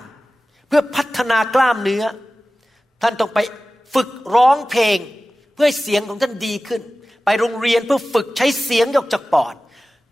เพื่อพัฒนากล้ามเนื้อ ท่านต้องไปฝึกร้องเพลง เพื่อเสียงของท่านดีขึ้น ไปโรงเรียนเพื่อฝึกใช้เสียงยกจากปอด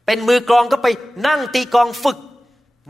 เป็นมือกลองก็ไปนั่งตีกลองฝึก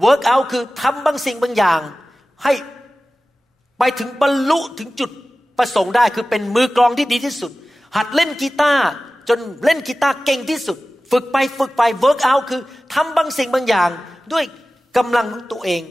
work out คือทำบางสิ่งบางอย่าง ให้ไปถึงบรรลุถึงจุดประสงค์ได้คือเป็นมือกลองที่ดีที่สุด หัดเล่นกีตาร์จนเล่นกีตาร์เก่งที่สุด ฝึกไปฝึกไป work out คือทำบางสิ่งบางอย่างด้วยกำลังของตัวเอง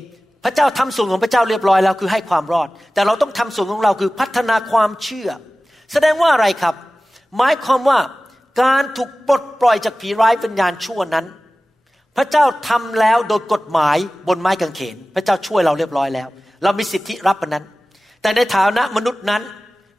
พระเจ้าทำส่วนของพระเจ้าเรียบร้อยแล้วคือให้ความรอด แต่เราต้องทำส่วนของเราคือพัฒนาความเชื่อ แสดงว่าอะไรครับ หมายความว่าการถูกปลดปล่อยจากผีร้ายวิญญาณชั่วนั้น พระเจ้าทำแล้วโดยกฎหมายบนไม้กางเขน พระเจ้าช่วยเราเรียบร้อยแล้ว เรามีสิทธิรับมันนั้น แต่ในฐานะมนุษย์นั้น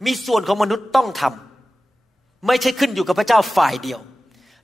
มีส่วนของมนุษย์ต้องทำ ไม่ใช่ขึ้นอยู่กับพระเจ้าฝ่ายเดียว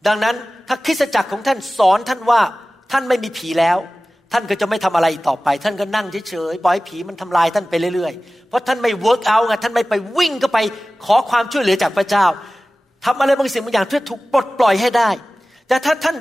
ดังนั้นถ้าคริสตจักรของท่านสอนท่านว่าท่านไม่มีผีแล้ว ท่านก็จะไม่ทำอะไรต่อไป ท่านก็นั่งเฉยๆปล่อยผีมันทำลายท่านไปเรื่อยๆ เพราะท่านไม่เวิร์กเอาไงท่านไม่ไปวิ่งก็ไปขอความช่วยเหลือจากพระเจ้าทำอะไรบางสิ่งบางอย่างเพื่อถูกปลดปล่อยให้ได้ แต่ถ้าท่าน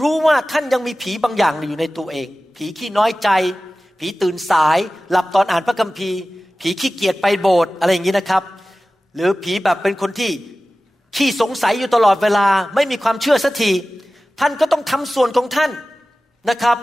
รู้ว่าท่านยังมีผีบางอย่างอยู่ในตัวเอง ผีขี้น้อยใจ ผีตื่นสาย หลับตอนอ่านพระคัมภีร์ ผีขี้เกียจไปโบสถ์อะไรอย่างนี้นะครับ หรือผีแบบเป็นคนที่ ขี้สงสัยอยู่ตลอดเวลาไม่มีความเชื่อสักทีท่านก็ต้องทำส่วนของท่านนะครับ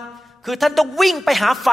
คือท่านต้องวิ่งไปหาไฟ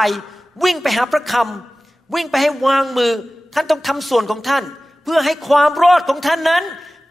วิ่งไปหาพระคำวิ่งไปให้วางมือ ท่านต้องทำส่วนของท่าน เพื่อให้ความรอดของท่านนั้น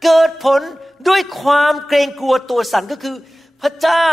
เกิดผลด้วยความเกรงกลัวตัวสันก็คือ พระเจ้า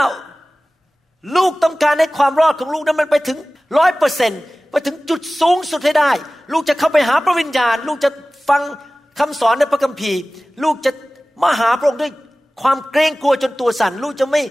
ลูกต้องการให้ความรอดของลูกนั้นมันไปถึงร้อยเปอร์เซ็นต์ไปถึงจุดสูงสุดให้ได้ ลูกจะเข้าไปหาพระวิญญาณ ลูกจะฟังคำสอนในพระคัมภีร์ ลูกจะ มาหาพระองค์ด้วยความเกรงกลัวจนตัวสั่นลูกจะไม่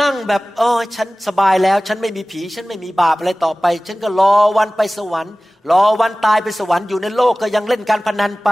นั่งแบบเออฉันสบายแล้ว ฉันไม่มีผี ฉันไม่มีบาปอะไรต่อไป ฉันก็รอวันไปสวรรค์ รอวันตายไปสวรรค์อยู่ในโลกก็ยังเล่นการพนันไป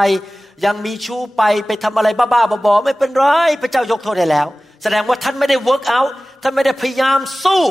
ยังมีชู้ไปไปทำอะไรบ้าๆบอๆไม่เป็นไรพระเจ้ายกโทษได้แล้ว แสดงว่าท่านไม่ได้ work out ท่านไม่ได้พยายามสู้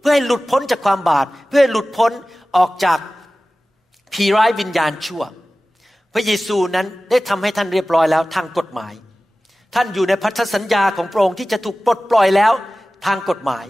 เพื่อให้หลุดพ้นจากความบาปเพื่อให้หลุดพ้นออกจากผีร้ายวิญญาณชั่ว พระเยซูนั้นได้ทำให้ท่านเรียบร้อยแล้วทางกฎหมาย ท่านอยู่ในพันธสัญญาของพระองค์ที่จะถูกปลดปล่อยแล้วทางกฎหมาย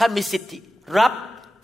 ท่านมีสิทธิรับ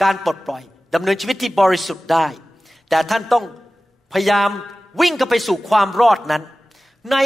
การปลดปล่อยดำเนินชีวิตที่บริสุทธิ์ได้ แต่ท่านต้องพยายามวิ่งกันไปสู่ความรอดนั้น ใน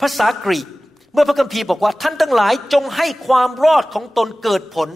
ภาษากรีก เมื่อพระคัมภีร์บอกว่าท่านทั้งหลายจงให้ความรอดของตนเกิดผล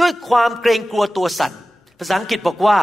ด้วยความเกรงกลัวตัวสัตว์ภาษาอังกฤษบอกว่า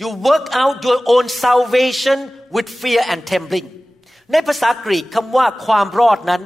you work out your own salvation with fear and trembling ในภาษากรีกคำว่าความรอดนั้น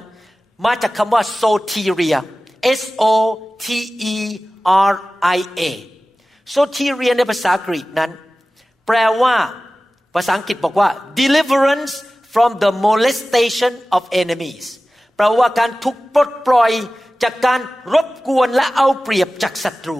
มาจากคำว่า soteria S O T E R I A soteria ในภาษากรีกนั้น แปลว่า ภาษาอังกฤษบอกว่า deliverance from the molestation of enemies แปลว่าการถูกปลดปล่อยจากการรบกวนและเอาเปรียบจากศัตรู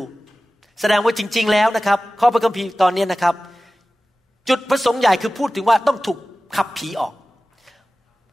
แสดงว่าจริง ๆ แล้วนะครับ ข้อพระคัมภีร์ตอนนี้นะครับ จุดประสงค์ใหญ่คือพูดถึงว่าต้องถูกขับผีออก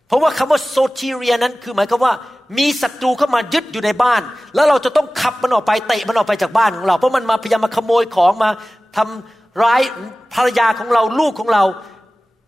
เพราะว่าคำว่าโซทีเรียนั้นคือหมายความว่ามีศัตรูเข้ามายึดอยู่ในบ้าน แล้วเราจะต้องขับมันออกไปเตะมันออกไปจากบ้านของเรา เพราะมันมาพยายามมาขโมยของมาทำร้ายภรรยาของเราลูกของเรา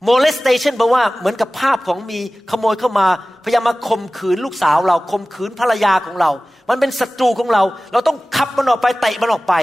molestation แปลว่าเหมือนกับภาพของมีขโมยเข้ามา พยายามมาข่มขืนลูกสาวเราข่มขืนภรรยาของเรา มันเป็นศัตรูของเรา เราต้องขับมันออกไปเตะมันออกไป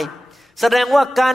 แสดงว่าการ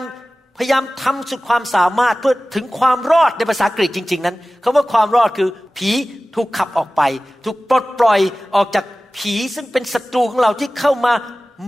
พยายามทำสุดความสามารถเพื่อถึงความรอดในภาษากรีกจริง ๆ นั้นคาว่าความรอดคือ ผีถูกขับออกไป ถูกปลดปล่อยออกจากผีซึ่งเป็นศัตรูของเราที่เข้ามา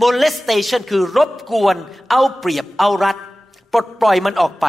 molestation คือรบกวน เอาเปรียบเอารัดปลดปล่อยมันออกไป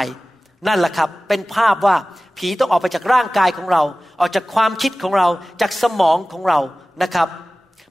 นั่นแหละครับ เป็นภาพว่าผีต้องออกไปจากร่างกายของเรา ออกจากความคิดของเราจากสมองของเรานะครับ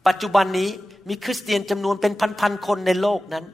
ปัจจุบันนี้มีคริสเตียนจำนวนเป็นพันๆคนในโลกนั้น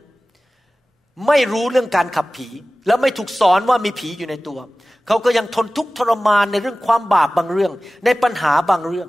ไม่รู้เรื่องการขับผี แล้วไม่ถูกสอนว่ามีผีอยู่ในตัว เขาก็ยังทนทุกข์ทรมานในเรื่องความบาปบางเรื่อง ในปัญหาบางเรื่อง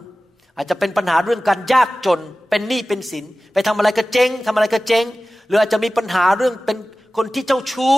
อาจจะเป็นปัญหาเรื่องการยากจน เป็นหนี้เป็นสิน ไปทำอะไรก็เจ๊งทำอะไรก็เจ๊ง หรืออาจจะมีปัญหาเรื่องเป็นคนที่เจ้าชู้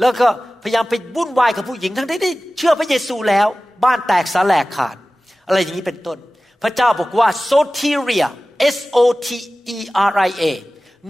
แล้วก็พยายามไปวุ่นวายกับผู้หญิง ทั้งที่ได้เชื่อพระเยซูแล้ว บ้านแตกสาแหลกขาด อะไรอย่างนี้เป็นต้น พระเจ้าบอกว่า soteria S O T E R I A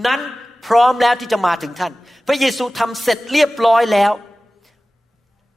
นั้นพร้อมแล้วที่จะมาถึงท่าน พระเยซูทำเสร็จเรียบร้อยแล้ว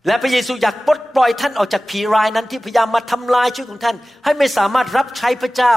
และพระเยซูอยากปลดปล่อยท่านออกจากผีร้ายนั้นที่พยายามมาทำลายชีวิตของท่าน ให้ไม่สามารถรับใช้พระเจ้า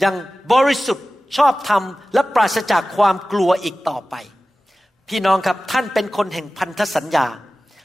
อย่างบริสุทธิ์ชอบธรรมและปราศจากความกลัวอีกต่อไป พี่น้องครับท่านเป็นคนแห่งพันธสัญญา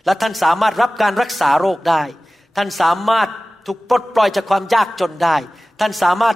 และท่านสามารถรับการรักษาโรคได้ ท่านสามารถถูกปลดปล่อยจากความยากจนได้ ท่านสามารถ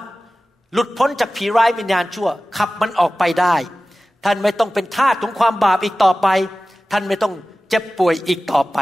หลุดพ้นจากผีร้ายวิญญาณชั่วขับมันออกไปได้ ท่านไม่ต้องเป็นทาสของความบาปอีกต่อไป ท่านไม่ต้องเจ็บป่วยอีกต่อไป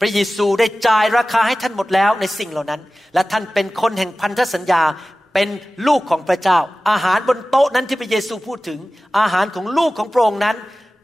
พระเยซูได้จ่ายราคาให้ท่านหมดแล้วในสิ่งเหล่านั้น และท่านเป็นคนแห่งพันธสัญญาเป็นลูกของพระเจ้า อาหารบนโต๊ะนั้นที่พระเยซูพูดถึง อาหารของลูกของพระองค์นั้น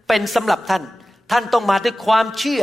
เป็นสำหรับท่าน ท่านต้องมาด้วยความเชื่อ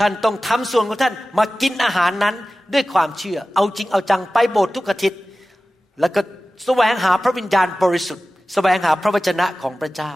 ท่านต้องทำส่วนของท่านมากินอาหารนั้นด้วยความเชื่อ เอาจริงเอาจังไปโบสถ์ทุกอาทิตย์ แล้วก็แสวงหาพระวิญญาณบริสุทธิ์ แสวงหาพระวจนะของพระเจ้า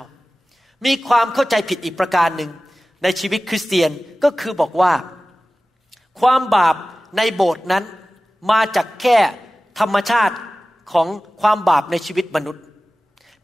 มีความเข้าใจผิดอีกประการหนึ่งในชีวิตคริสเตียนก็คือบอกว่า ความบาปในโบสถ์นั้นมาจากแค่ธรรมชาติของความบาปในชีวิตมนุษย์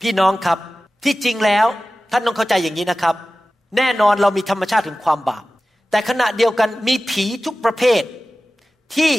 พี่น้องครับที่จริงแล้วท่านต้องเข้าใจอย่างนี้นะครับ แน่นอนเรามีธรรมชาติถึงความบาป แต่ขณะเดียวกันมีผีทุกประเภท ที่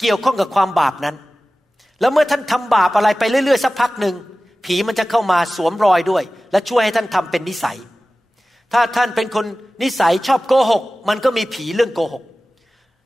เกี่ยวข้องกับความบาปนั้น แล้วเมื่อท่านทำบาปอะไรไปเรื่อยๆสักพักหนึ่ง ผีมันจะเข้ามาสวมรอยด้วย และช่วยให้ท่านทำเป็นนิสัย ถ้าท่านเป็นคนนิสัยชอบโกหก มันก็มีผีเรื่องโกหก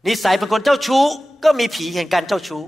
นิสัยเป็นคนเจ้าชู้ ก็มีผีแห่งการเจ้าชู้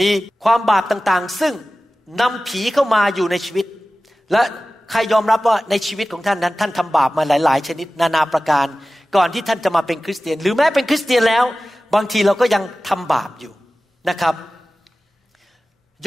มีความบาปต่างๆ ซึ่งนำผีเข้ามาอยู่ในชีวิต และใครยอมรับว่าในชีวิตของท่านนั้น ท่านทำบาปมาหลาย ๆ ชนิดนานาประการ ก่อนที่ท่านจะมาเป็นคริสเตียน หรือแม้เป็นคริสเตียนแล้ว บางทีเราก็ยังทำบาปอยู่นะครับ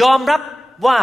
ยอมรับว่า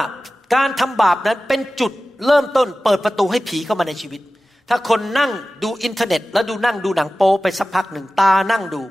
การทำบาปนั้นเป็นจุดเริ่มต้นเปิดประตูให้ผีเข้ามาในชีวิต ถ้าคนนั่งดูอินเทอร์เน็ต แล้วดูนั่งดูหนังโป๊ไปสักพักหนึ่งตานั่งดู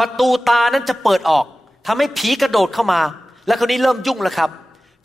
ประตูตานั้นจะเปิดออกทำให้ผีกระโดดเข้ามา แล้วคนนี้เริ่มยุ่งแล้วครับ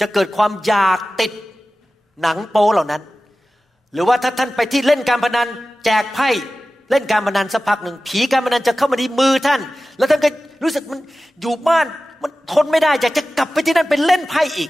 จะเกิดความอยากติดหนังโป๊เหล่านั้น หรือว่าถ้าท่านไปที่เล่นการพนันแจกไพ่เล่นการพนันสักพักหนึ่งผีการพนันจะเข้ามาที่มือท่าน แล้วท่านก็รู้สึกมันอยู่บ้านมันทนไม่ได้อยากจะกลับไปที่นั่นไปเล่นไพ่อีก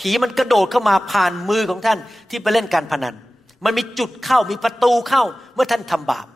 ผีมันกระโดดเข้ามาผ่านมือของท่านที่ไปเล่นการพนัน มันมีจุดเข้ามีประตูเข้าเมื่อท่านทำบาป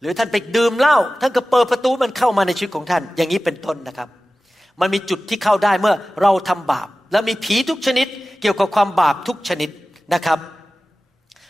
หรือท่านไปดื่มเหล้าท่านก็เปิดประตูมันเข้ามาในชีวิตของท่าน อย่างนี้เป็นต้นนะครับ มันมีจุดที่เข้าได้เมื่อเราทำบาป แล้วมีผีทุกชนิด เกี่ยวกับความบาปทุกชนิดนะครับ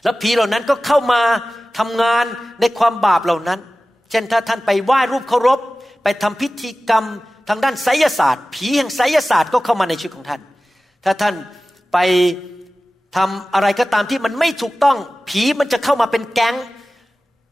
แล้วผีเหล่านั้นก็เข้ามาทำงานในความบาปเหล่านั้น เช่นถ้าท่านไปไหว้รูปเคารพ ไปทำพิธีกรรมทางด้านไสยศาสตร์ ผีแห่งไสยศาสตร์ก็เข้ามาในชีวิตของท่าน ถ้าท่านไปทำอะไรก็ตามที่มันไม่ถูกต้อง ผีมันจะเข้ามาเป็นแก๊ง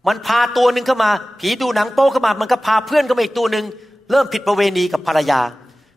มันพาตัวหนึ่งเข้ามา ผีดูหนังโป๊เข้ามา มันก็พาเพื่อนเข้ามาอีกตัวหนึ่งเริ่มผิดประเวณีกับภรรยา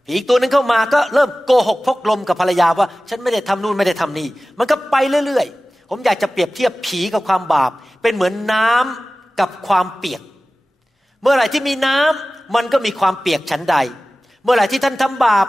ผีอีกตัวหนึ่งเข้ามาก็เริ่มโกหกพกลมกับภรรยาว่า ฉันไม่ได้ทำนู่นไม่ได้ทำนี่ มันก็ไปเรื่อยๆ ผมอยากจะเปรียบเทียบผีกับความบาป เป็นเหมือนน้ำกับความเปียก เมื่อไหร่ที่มีน้ำมันก็มีความเปียกชั้นใด เมื่อไหร่ที่ท่านทำบาป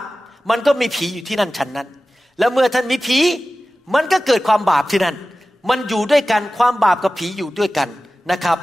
มันก็มีผีอยู่ที่นั่นชั้นนั้น แล้วเมื่อท่านมีผี มันก็เกิดความบาปที่นั่น มันอยู่ด้วยกันความบาปกับผีอยู่ด้วยกันนะครับ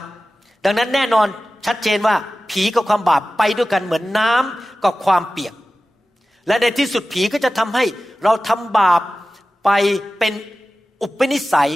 ดังนั้นแน่นอนชัดเจนว่าผีกับความบาปไปด้วยกันเหมือนน้ำกับความเปียก และในที่สุดผีก็จะทำให้เราทำบาปไปเป็นอุปนิสัย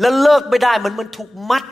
แล้วเลิกไม่ได้เหมือนมันถูกมัด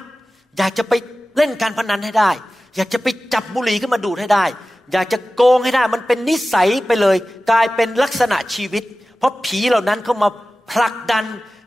อยากจะไปเล่นการพนันให้ได้ อยากจะไปจับบุหรี่ขึ้นมาดูดให้ได้ อยากจะโกงให้ได้มันเป็นนิสัยไปเลย กลายเป็นลักษณะชีวิต เพราะผีเหล่านั้นเข้ามาผลักดัน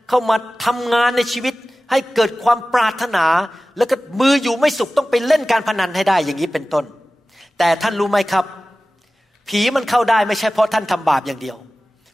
เข้ามาทำงานในชีวิต ให้เกิดความปรารถนา แล้วก็มืออยู่ไม่สุขต้องไปเล่นการพนันให้ได้อย่างนี้เป็นต้น แต่ท่านรู้ไหมครับ ผีมันเข้าได้ไม่ใช่เพราะท่านทำบาปอย่างเดียว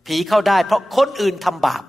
ผีเข้าได้เพราะคนอื่นทำบาป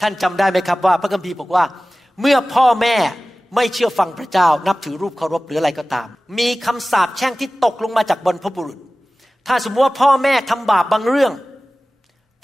ท่านจำได้ไหมครับว่า พระคัมภีร์บอกว่า เมื่อพ่อแม่ ไม่เชื่อฟังพระเจ้า นับถือรูปเคารพหรืออะไรก็ตาม มีคำสาปแช่งที่ตกลงมาจากบนพระบุรุษ ถ้าสมมติว่าพ่อแม่ทำบาปบางเรื่อง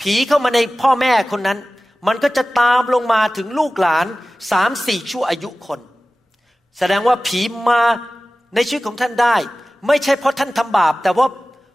ผีเข้ามาในพ่อแม่คนนั้น มันก็จะตามลงมาถึงลูกหลานสามสี่ชั่วอายุคน แสดงว่าผีมาในชีวิตของท่านได้ ไม่ใช่เพราะท่านทำบาป แต่ว่า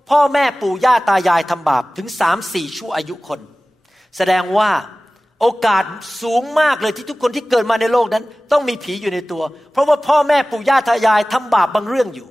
พ่อแม่ปู่ย่าตายายทำบาปถึงสามสี่ชั่วอายุคน แสดงว่า โอกาสสูงมากเลยที่ทุกคนที่เกิดมาในโลกนั้น ต้องมีผีอยู่ในตัว เพราะว่าพ่อแม่ปู่ย่าตายายทำบาปบางเรื่องอยู่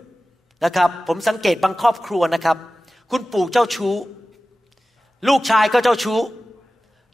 นะครับ ผมสังเกตบางครอบครัวนะครับ คุณปู่เจ้าชู้ ลูกชายก็เจ้าชู้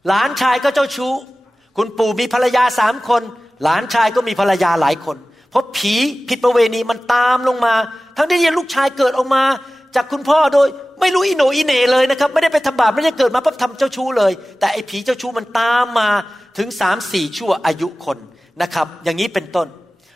หลานชายก็เจ้าชู้ คุณปู่มีภรรยาสามคน หลานชายก็มีภรรยาหลายคน เพราะผีผิดประเวณีมันตามลงมา ทั้งที่ยังลูกชายเกิดออกมา จากคุณพ่อโดย ไม่รู้อิโหนอิเหน่เลยนะครับ ไม่ได้ไปทำบาปไม่ได้เกิดมาเพื่อทำเจ้าชู้เลย แต่ไอ้ผีเจ้าชู้มันตามมาถึงสามสี่ชั่วอายุคนนะครับ อย่างนี้เป็นต้น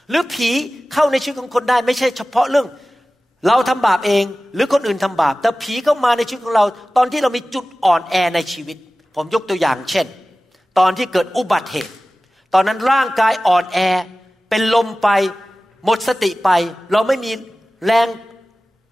หรือผีเข้าในชีวิตของคนได้ ไม่ใช่เฉพาะเรื่อง เราทำบาปเอง หรือคนอื่นทำบาป แต่ผีเข้ามาในชีวิตของเรา ตอนที่เรามีจุดอ่อนแอในชีวิต ผมยกตัวอย่างเช่น ตอนที่เกิดอุบัติเหตุ ตอนนั้นร่างกายอ่อนแอ เป็นลมไปหมดสติไป เราไม่มีแรง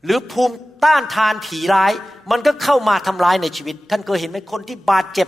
หรือภูมิต้านทานผีร้าย มันก็เข้ามาทำร้ายในชีวิต ท่านเคยเห็นไหมคนที่บาดเจ็บ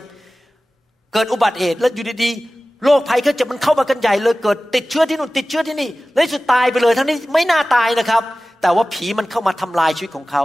เกิดอุบัติเหตุแล้วอยู่ดีๆโรคภัยก็จะมันเข้ามากันใหญ่เลยเกิดติดเชื้อที่นู่นติดเชื้อที่นี่แล้วสุดตายไปเลยทั้งนี้ไม่น่าตายนะครับ แต่ว่าผีมันเข้ามาทำลายชีวิตของเขา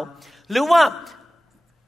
หรือว่า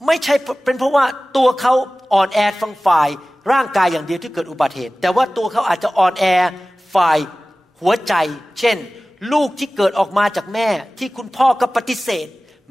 ไม่ใช่เป็นเพราะว่าตัวเขาอ่อนแอฟังฝ่ายร่างกายอย่างเดียวที่เกิดอุบัติเหตุ แต่ว่าตัวเขาอาจจะอ่อนแอฝ่ายหัวใจ เช่น ลูกที่เกิดออกมาจากแม่ ที่คุณพ่อก็ปฏิเสธ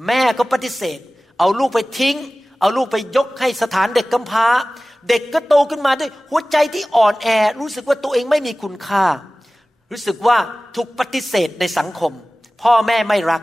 แม่ก็ปฏิเสธ เอาลูกไปทิ้ง เอาลูกไปยกให้สถานเด็กกำพร้า เด็กก็โตขึ้นมาด้วย หัวใจที่อ่อนแอ รู้สึกว่าตัวเองไม่มีคุณค่า รู้สึกว่าถูกปฏิเสธในสังคม พ่อแม่ไม่รัก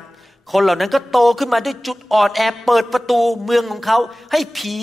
คนเหล่านั้นก็โตขึ้นมาด้วยจุดอ่อนแอ เปิดประตูเมืองของเขา ให้ผี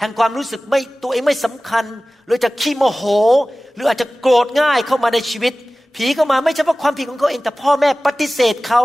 แห่งความรู้สึกไม่ตัวเองไม่สำคัญ หรือจะขี้โมโห หรืออาจจะโกรธง่ายเข้ามาในชีวิต ผีเข้ามาไม่ใช่เพราะความผิดของเขาเองแต่พ่อแม่ปฏิเสธเขา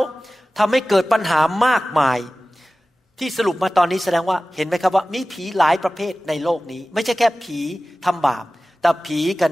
ทำให้เกิดปัญหามากมาย ที่สรุปมาตอนนี้แสดงว่าเห็นไหมครับว่า มีผีหลายประเภทในโลกนี้ ไม่ใช่แค่ผีทำบาป แต่ผีกัน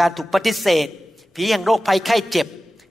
การถูกปฏิเสธ ผีแห่งโรคภัยไข้เจ็บ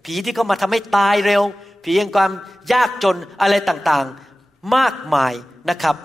ผีที่เข้ามาทำให้ตายเร็ว ผีแห่งความยากจนอะไรต่างๆ มากมายนะครับ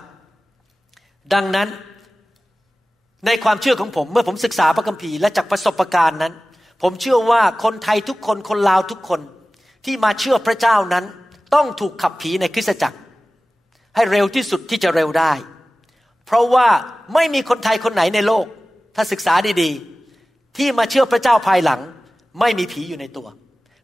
ดังนั้นในความเชื่อของผมเมื่อผมศึกษาพระคัมภีร์และจากประสบการณ์นั้น ผมเชื่อว่าคนไทยทุกคนคนลาวทุกคนที่มาเชื่อพระเจ้านั้น ต้องถูกขับผีในคริสตจักร ให้เร็วที่สุดที่จะเร็วได้ เพราะว่าไม่มีคนไทยคนไหนในโลก ถ้าศึกษาดีๆ ที่มาเชื่อพระเจ้าภายหลัง ไม่มีผีอยู่ในตัว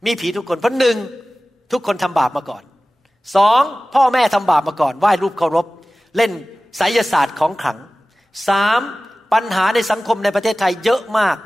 มีผีทุกคนเพราะหนึ่งทุกคนทำบาปมาก่อนสองพ่อแม่ทำบาปมาก่อนไหว้รูปเคารพ เล่นไสยศาสตร์ของขลังสามปัญหาในสังคมในประเทศไทยเยอะมาก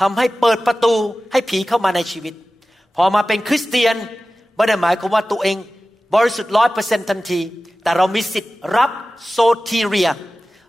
ทำให้เปิดประตูให้ผีเข้ามาในชีวิต พอมาเป็นคริสเตียนไม่ได้หมายความว่าตัวเอง บริสุทธิ์ร้อยเปอร์เซ็นต์ทันที แต่เรามีสิทธิ์รับโซทีเรีย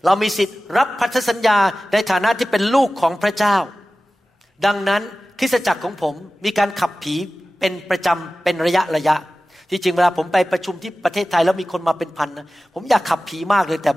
เรามีสิทธิ์รับพันธสัญญาในฐานะที่เป็นลูกของพระเจ้า ดังนั้นคริสตจักรของผมมีการขับผีเป็นประจำเป็นระยะระยะ ที่จริงเวลาผมไปประชุมที่ประเทศไทยแล้วมีคนมาเป็นพันนะผมอยากขับผีมากเลยแต่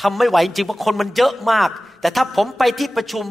ทำไม่ไหวจริงเพราะคนมันเยอะมาก แต่ถ้าผมไปที่ประชุม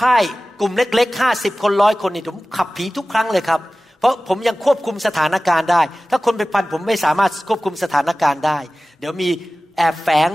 ค่ายกลุ่มเล็กๆห้าสิบคนร้อยคนนี่ผมขับผีทุกครั้งเลยครับ เพราะผมยังควบคุมสถานการณ์ได้ ถ้าคนเป็นพันผมไม่สามารถควบคุมสถานการณ์ได้ เดี๋ยวมีแอบแฝง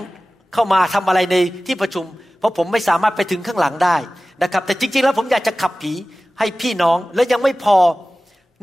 เข้ามาทำอะไรในที่ประชุม เพราะผมไม่สามารถไปถึงข้างหลังได้นะครับ แต่จริงๆแล้วผมอยากจะขับผีให้พี่น้องและยังไม่พอ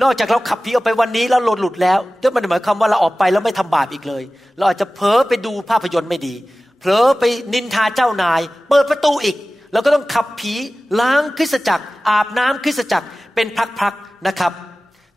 นอกจากเราขับผีออกไปวันนี้แล้วหลุดหลุดแล้วก็มันหมายความว่าเราออกไปแล้วไม่ทำบาปอีกเลย เราอาจจะเผลอไปดูภาพยนตร์ไม่ดีเผลอไปนินทาเจ้านาย เปิดประตูอีก เราก็ต้องขับผีล้างคริสตจักร อาบน้ำคริสตจักรเป็นพักๆนะครับ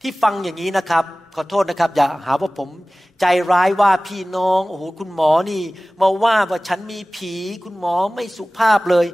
ที่ฟังอย่างนี้นะครับ ขอโทษนะครับ อย่าหาว่าผมใจร้ายว่าพี่น้องโอ้โหคุณหมอนี่ มาว่าว่าฉันมีผี คุณหมอไม่สุภาพเลย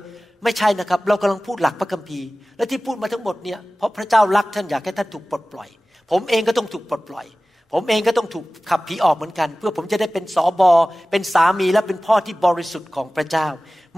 ไม่ใช่นะครับ เรากำลังพูดหลักพระคัมภีร์และที่พูดมาทั้งหมดเนี่ยเพราะพระเจ้ารักท่านอยากให้ท่านถูกปลดปล่อย ผมเองก็ต้องถูกปลดปล่อยผมเองก็ต้องถูกขับผีออกเหมือนกัน เพื่อผมจะได้เป็นสอบอเป็นสามีและเป็นพ่อที่บริสุทธิ์ของพระเจ้า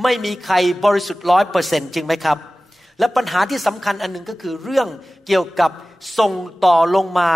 ไม่มีใครบริสุทธิ์ร้อยเปอร์เซ็นต์จริงไหมครับ และปัญหาที่สำคัญอันหนึ่งก็คือเรื่องเกี่ยวกับส่งต่อลงมา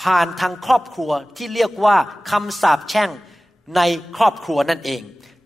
ผ่านทางครอบครัวที่เรียกว่าคำสาปแช่งในครอบครัวนั่นเอง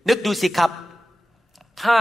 นึกดูสิครับ ถ้า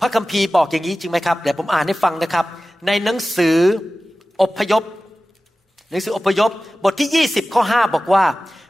พระคัมภีร์บอกอย่างนี้จริงไหมครับเดี๋ยวผมอ่านให้ฟังนะครับ ในหนังสืออพยพ หนังสืออพยพบทที่ 20ข้อ5บอกว่า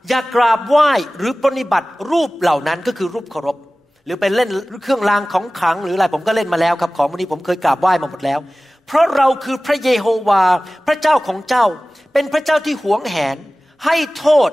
อย่ากราบไหว้หรือปฏิบัติรูปเหล่านั้นก็คือรูปเคารพ หรือไปเล่นเครื่องรางของขลังหรืออะไรผมก็เล่นมาแล้วครับ ของวันนี้ผมเคยกราบไหว้มาหมดแล้ว เพราะเราคือพระเยโฮวา พระเจ้าของเจ้า เป็นพระเจ้าที่หวงแหน ให้โทษ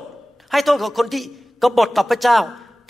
ให้โทษกับคนที่กบฏต่อพระเจ้า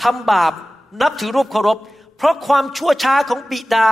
ทำบาปนับถือรูปเคารพ เพราะความชั่วช้าของบิดา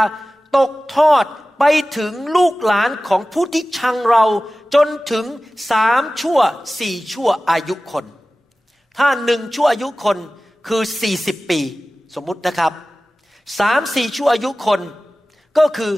ตกทอดไปถึงลูกหลานของผู้ที่ชังเราจนถึงสามชั่วสี่ชั่วอายุคน ถ้าหนึ่งชั่วอายุคนคือสี่สิบปี สมมุตินะครับสามสี่ชั่วอายุคนก็คือ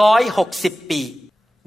ร้อยหกสิบปี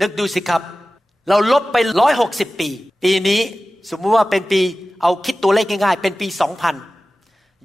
นึกดูสิครับ เราลบไปร้อยหกสิบปี ปีนี้สมมุติว่าเป็นปีเอาคิดตัวเลขง่ายๆ เป็นปีสองพัน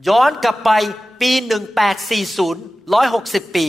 ย้อนกลับไปปีหนึ่งแปดสี่ศูนย์ร้อยหกสิบปี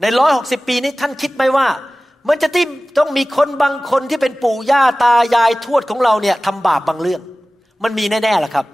ในร้อยหกสิบปีนี้ท่านคิดไหมว่า มันจะที่ต้องมีคนบางคนที่เป็นปู่ย่าตายายทวดของเราเนี่ยทำบาปบางเรื่อง มันมีแน่ๆแหละครับ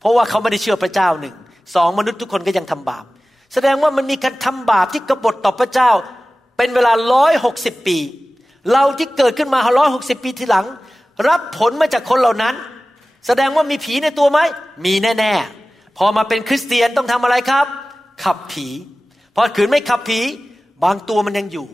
เพราะว่าเขาไม่ได้เชื่อพระเจ้าหนึ่ง สองมนุษย์ทุกคนก็ยังทำบาป แสดงว่ามันมีการทำบาปที่กบฏต่อพระเจ้า เป็นเวลาร้อยหกสิบปี เราที่เกิดขึ้นมาร้อยหกสิบปีทีหลัง รับผลมาจากคนเหล่านั้น แสดงว่ามีผีในตัวไหมมีแน่ๆ พอมาเป็นคริสเตียนต้องทำอะไรครับ ขับผีพอขืนไม่ขับผี บางตัวมันยังอยู่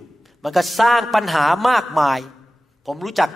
มันก็สร้างปัญหามากมาย ผมรู้จัก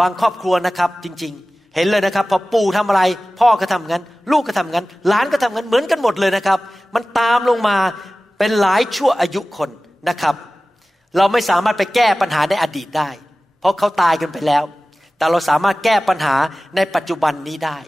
บางครอบครัวนะครับจริงๆ เห็นเลยนะครับ พอปู่ทำอะไร พ่อก็ทำงั้น ลูกก็ทำงั้นหลานก็ทำงั้นเหมือนกันหมดเลยนะครับ มันตามลงมาเป็นหลายชั่วอายุคนนะครับ เราไม่สามารถไปแก้ปัญหาในอดีตได้ เพราะเขาตายกันไปแล้ว แต่เราสามารถแก้ปัญหาในปัจจุบันนี้ได้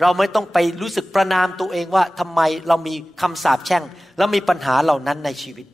เราไม่ต้องไปรู้สึกประนามตัวเองว่าทำไมเรามีคำสาปแช่ง แล้วมีปัญหาเหล่านั้นในชีวิต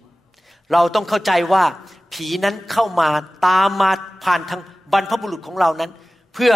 เราต้องเข้าใจว่าผีนั้นเข้ามาตามมาผ่านทางบรรพบุรุษของเรานั้น เพื่อ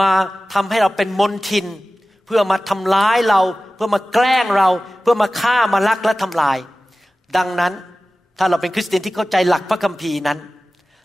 มาทำให้เราเป็นมนทิน เพื่อมาทำร้ายเรา เพื่อมาแกล้งเรา เพื่อมาฆ่ามาลักและทำลาย ดังนั้นถ้าเราเป็นคริสเตียนที่เข้าใจหลักพระคัมภีร์นั้น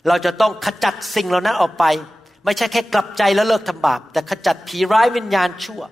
เราจะต้องขจัดสิ่งเหล่านั้นออกไป ไม่ใช่แค่กลับใจแล้วเลิกทำบาป แต่ขจัดผีร้ายวิญญาณชั่ว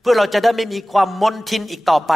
เพื่อเราจะได้ไม่มีความมนทินอีกต่อไป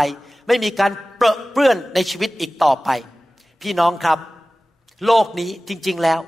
ไม่มีการเปรอะเปื้อนในชีวิตอีกต่อไป พี่น้องครับ โลกนี้จริง ๆแล้ว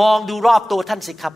มองดูรอบตัวท่านสิครับ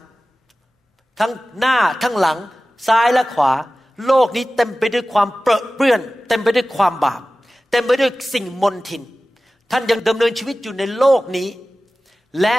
ทั้งหน้าทั้งหลัง ซ้ายและขวา โลกนี้เต็มไปด้วยความเปรอะเปื้อน เต็มไปด้วยความบาป เต็มไปด้วยสิ่งมนทิน ท่านยังดำเนินชีวิตอยู่ในโลกนี้ และ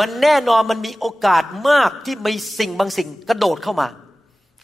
มันแน่นอนมันมีโอกาสมากที่มีสิ่งบางสิ่งกระโดดเข้ามา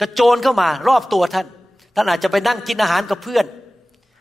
กระโจนเข้ามารอบตัวท่าน ท่านอาจจะไปนั่งกินอาหารกับเพื่อน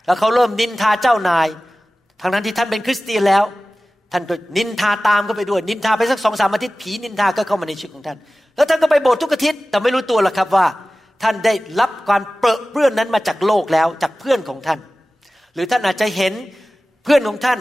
แล้วเขาเริ่มนินทาเจ้านายทางนั้นที่ท่านเป็นคริสเตียนแล้ว ท่านก็นินทาตามก็ไปด้วย นินทาไปสักสองสามอาทิตย์ผีนินทาก็เข้ามาในชีวิตของท่าน แล้วท่านก็ไปโบสถ์ทุกอาทิตย์แต่ไม่รู้ตัวหรอกครับว่า ท่านได้รับการเปรอะเปื้อนนั้นมาจากโลกแล้วจากเพื่อนของท่าน หรือท่านอาจจะเห็นเพื่อนของท่าน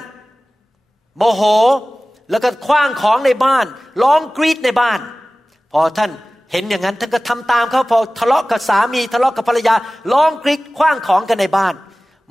โมโหแล้วก็คว้างของในบ้านร้องกรีดในบ้าน พอท่านเห็นอย่างนั้นท่านก็ทำตามเขาพอทะเลาะกับสามีทะเลาะกับภรรยาร้องกรีดคว้างของกันในบ้าน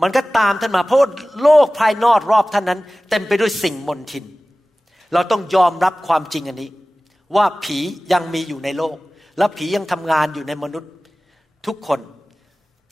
มันก็ตามท่านมาเพราะโลกภายนอกรอบท่านนั้น เต็มไปด้วยสิ่งมนทิน เราต้องยอมรับความจริงอันนี้ ว่าผียังมีอยู่ในโลก และผียังทำงานอยู่ในมนุษย์ทุกคน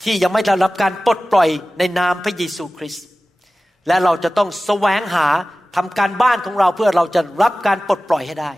ที่ยังไม่ได้รับการปลดปล่อยในนามพระเยซูคริสต์และเราจะต้องแสวงหาทำการบ้านของเราเพื่อเราจะรับการปลดปล่อยให้ได้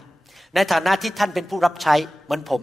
ในฐานะที่ท่านเป็นผู้รับใช้เหมือนผม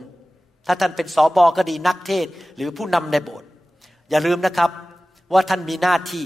ถ้าท่านเป็นสอบอก็ดีนักเทศหรือผู้นำในโบสถ์อย่าลืมนะครับว่าท่านมีหน้าที่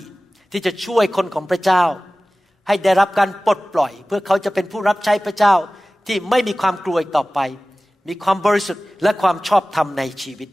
ที่จะช่วยคนของพระเจ้า ให้ได้รับการปลดปล่อย เพื่อเขาจะเป็นผู้รับใช้พระเจ้า ที่ไม่มีความกลัวอีกต่อไป มีความบริสุทธิ์และความชอบธรรมในชีวิต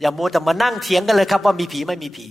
อย่ามัวแต่มานั่งเถียงกันเลยครับว่ามีผีไม่มีผี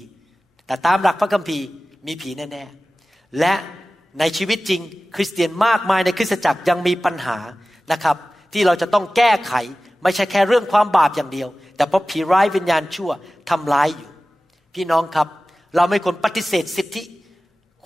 แต่ตามหลักพระคัมภีร์มีผีแน่ๆและในชีวิตจริง คริสเตียนมากมายในคริสตจักรยังมีปัญหานะครับ ที่เราจะต้องแก้ไขไม่ใช่แค่เรื่องความบาปอย่างเดียว แต่เพราะผีร้ายวิญญาณชั่วทำร้ายอยู่ พี่น้องครับ เราไม่ควรปฏิเสธสิทธิ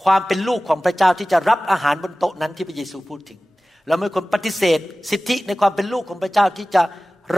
ความเป็นลูกของพระเจ้าที่จะรับอาหารบนโต๊ะนั้นที่พระเยซูพูดถึง เราไม่ควรปฏิเสธ สิทธิในความเป็นลูกของพระเจ้าที่จะ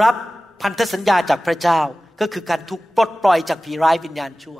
รับพันธสัญญาจากพระเจ้าก็คือการถูกปลดปล่อยจากผีร้ายวิญญาณชั่ว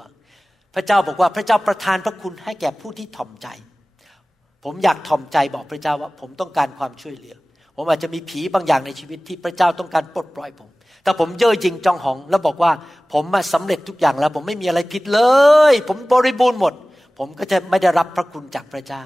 พระเจ้าบอกว่าพระเจ้าประทานพระคุณให้แก่ผู้ที่ถ่อมใจ ผมอยากถ่อมใจบอกพระเจ้าว่า ผมต้องการความช่วยเหลือ ผมอาจจะมีผีบางอย่างในชีวิตที่พระเจ้าต้องการปลดปล่อยผม แต่ผมเย่อหยิ่งจองหอง แล้วบอกว่าผมมาสำเร็จทุกอย่างแล้ว ผมไม่มีอะไรผิดเลย ผมบริบูรณ์หมด ผมก็จะไม่ได้รับพระคุณจากพระเจ้า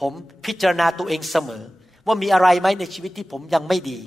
ผมพิจารณาตัวเองเสมอ ว่ามีอะไรไหมในชีวิตที่ผมยังไม่ดี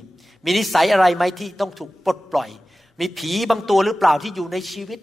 มีนิสัยอะไรไหมที่ต้องถูกปลดปล่อย มีผีบางตัวหรือเปล่าที่อยู่ในชีวิต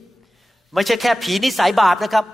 ไม่ใช่แค่ผีนิสัยบาปนะครับ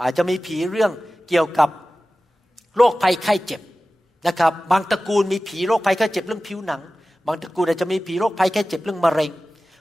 อาจจะมีผีเรื่องเกี่ยวกับโรคภัยไข้เจ็บนะครับ บางตระกูลมีผีโรคภัยไข้เจ็บเรื่องผิวหนัง บางตระกูลอาจจะมีผีโรคภัยไข้เจ็บเรื่องมะเร็ง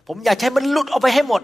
ผมอยากให้มันหลุดออกไปให้หมด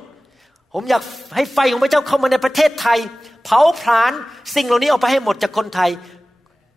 ผมอยากให้ไฟของพระเจ้าเข้ามาในประเทศไทย เผาผลาญสิ่งเหล่านี้ออกไปให้หมดจากคนไทย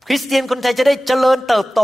คริสเตียนคนไทยจะได้เจริญเติบโต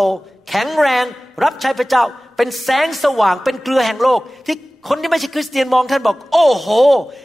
แข็งแรง รับใช้พระเจ้า เป็นแสงสว่างเป็นเกลือแห่งโลก ที่คนที่ไม่ใช่คริสเตียนมองท่านบอก โอ้โห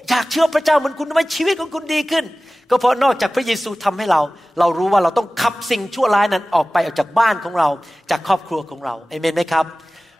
อยากเชื่อพระเจ้าเหมือนคุณทำไมชีวิตของคุณดีขึ้น ก็เพราะนอกจากพระเยซูทำให้เรา เรารู้ว่าเราต้องขับสิ่งชั่วร้ายนั้นออกไปออกจากบ้านของเรา จากครอบครัวของเราเอเมนไหมครับ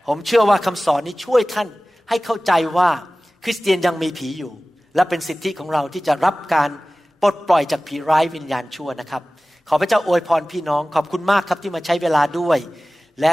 ผมเชื่อว่าคำสอนนี้ช่วยท่านให้เข้าใจว่าคริสเตียนยังมีผีอยู่ และเป็นสิทธิของเราที่จะรับการปลดปล่อยจากผีร้ายวิญญาณชั่วนะครับ ขอพระเจ้าอวยพรพี่น้อง ขอบคุณมากครับที่มาใช้เวลาด้วย และ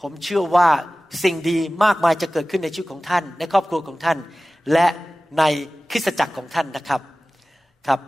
ผมเชื่อว่าสิ่งดีมากมายจะเกิดขึ้นในชีวิตของท่าน ในครอบครัวของท่าน และในคริสตจักรของท่านนะครับครับ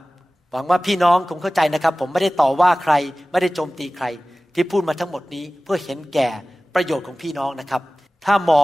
หวังว่าพี่น้องคงเข้าใจนะครับ ผมไม่ได้ต่อว่าใคร ไม่ได้โจมตีใคร ที่พูดมาทั้งหมดนี้เพื่อเห็นแก่ประโยชน์ของพี่น้องนะครับ ถ้าหมอ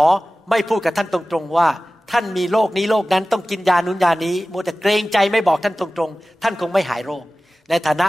ไม่พูดกับท่านตรงๆว่าท่านมีโรคนี้โรคนั้นต้องกินยานุนยานี้มัวแต่เกรงใจไม่บอกท่านตรงๆ ท่านคงไม่หายโรค ในฐานะ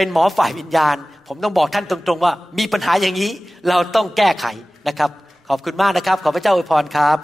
เป็นหมอฝ่ายวิญญาณ ผมต้องบอกท่านตรงๆว่า มีปัญหาอย่างนี้เราต้องแก้ไขนะครับ ขอบคุณมากนะครับ ขอพระเจ้าอวยพรครับ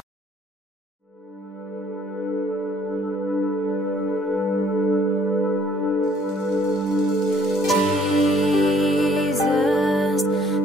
Jesus,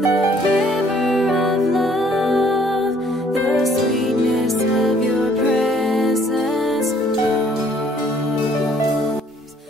the river of love, the sweetness of your presence flows.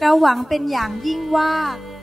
เราหวังเป็นอย่างยิ่งว่าค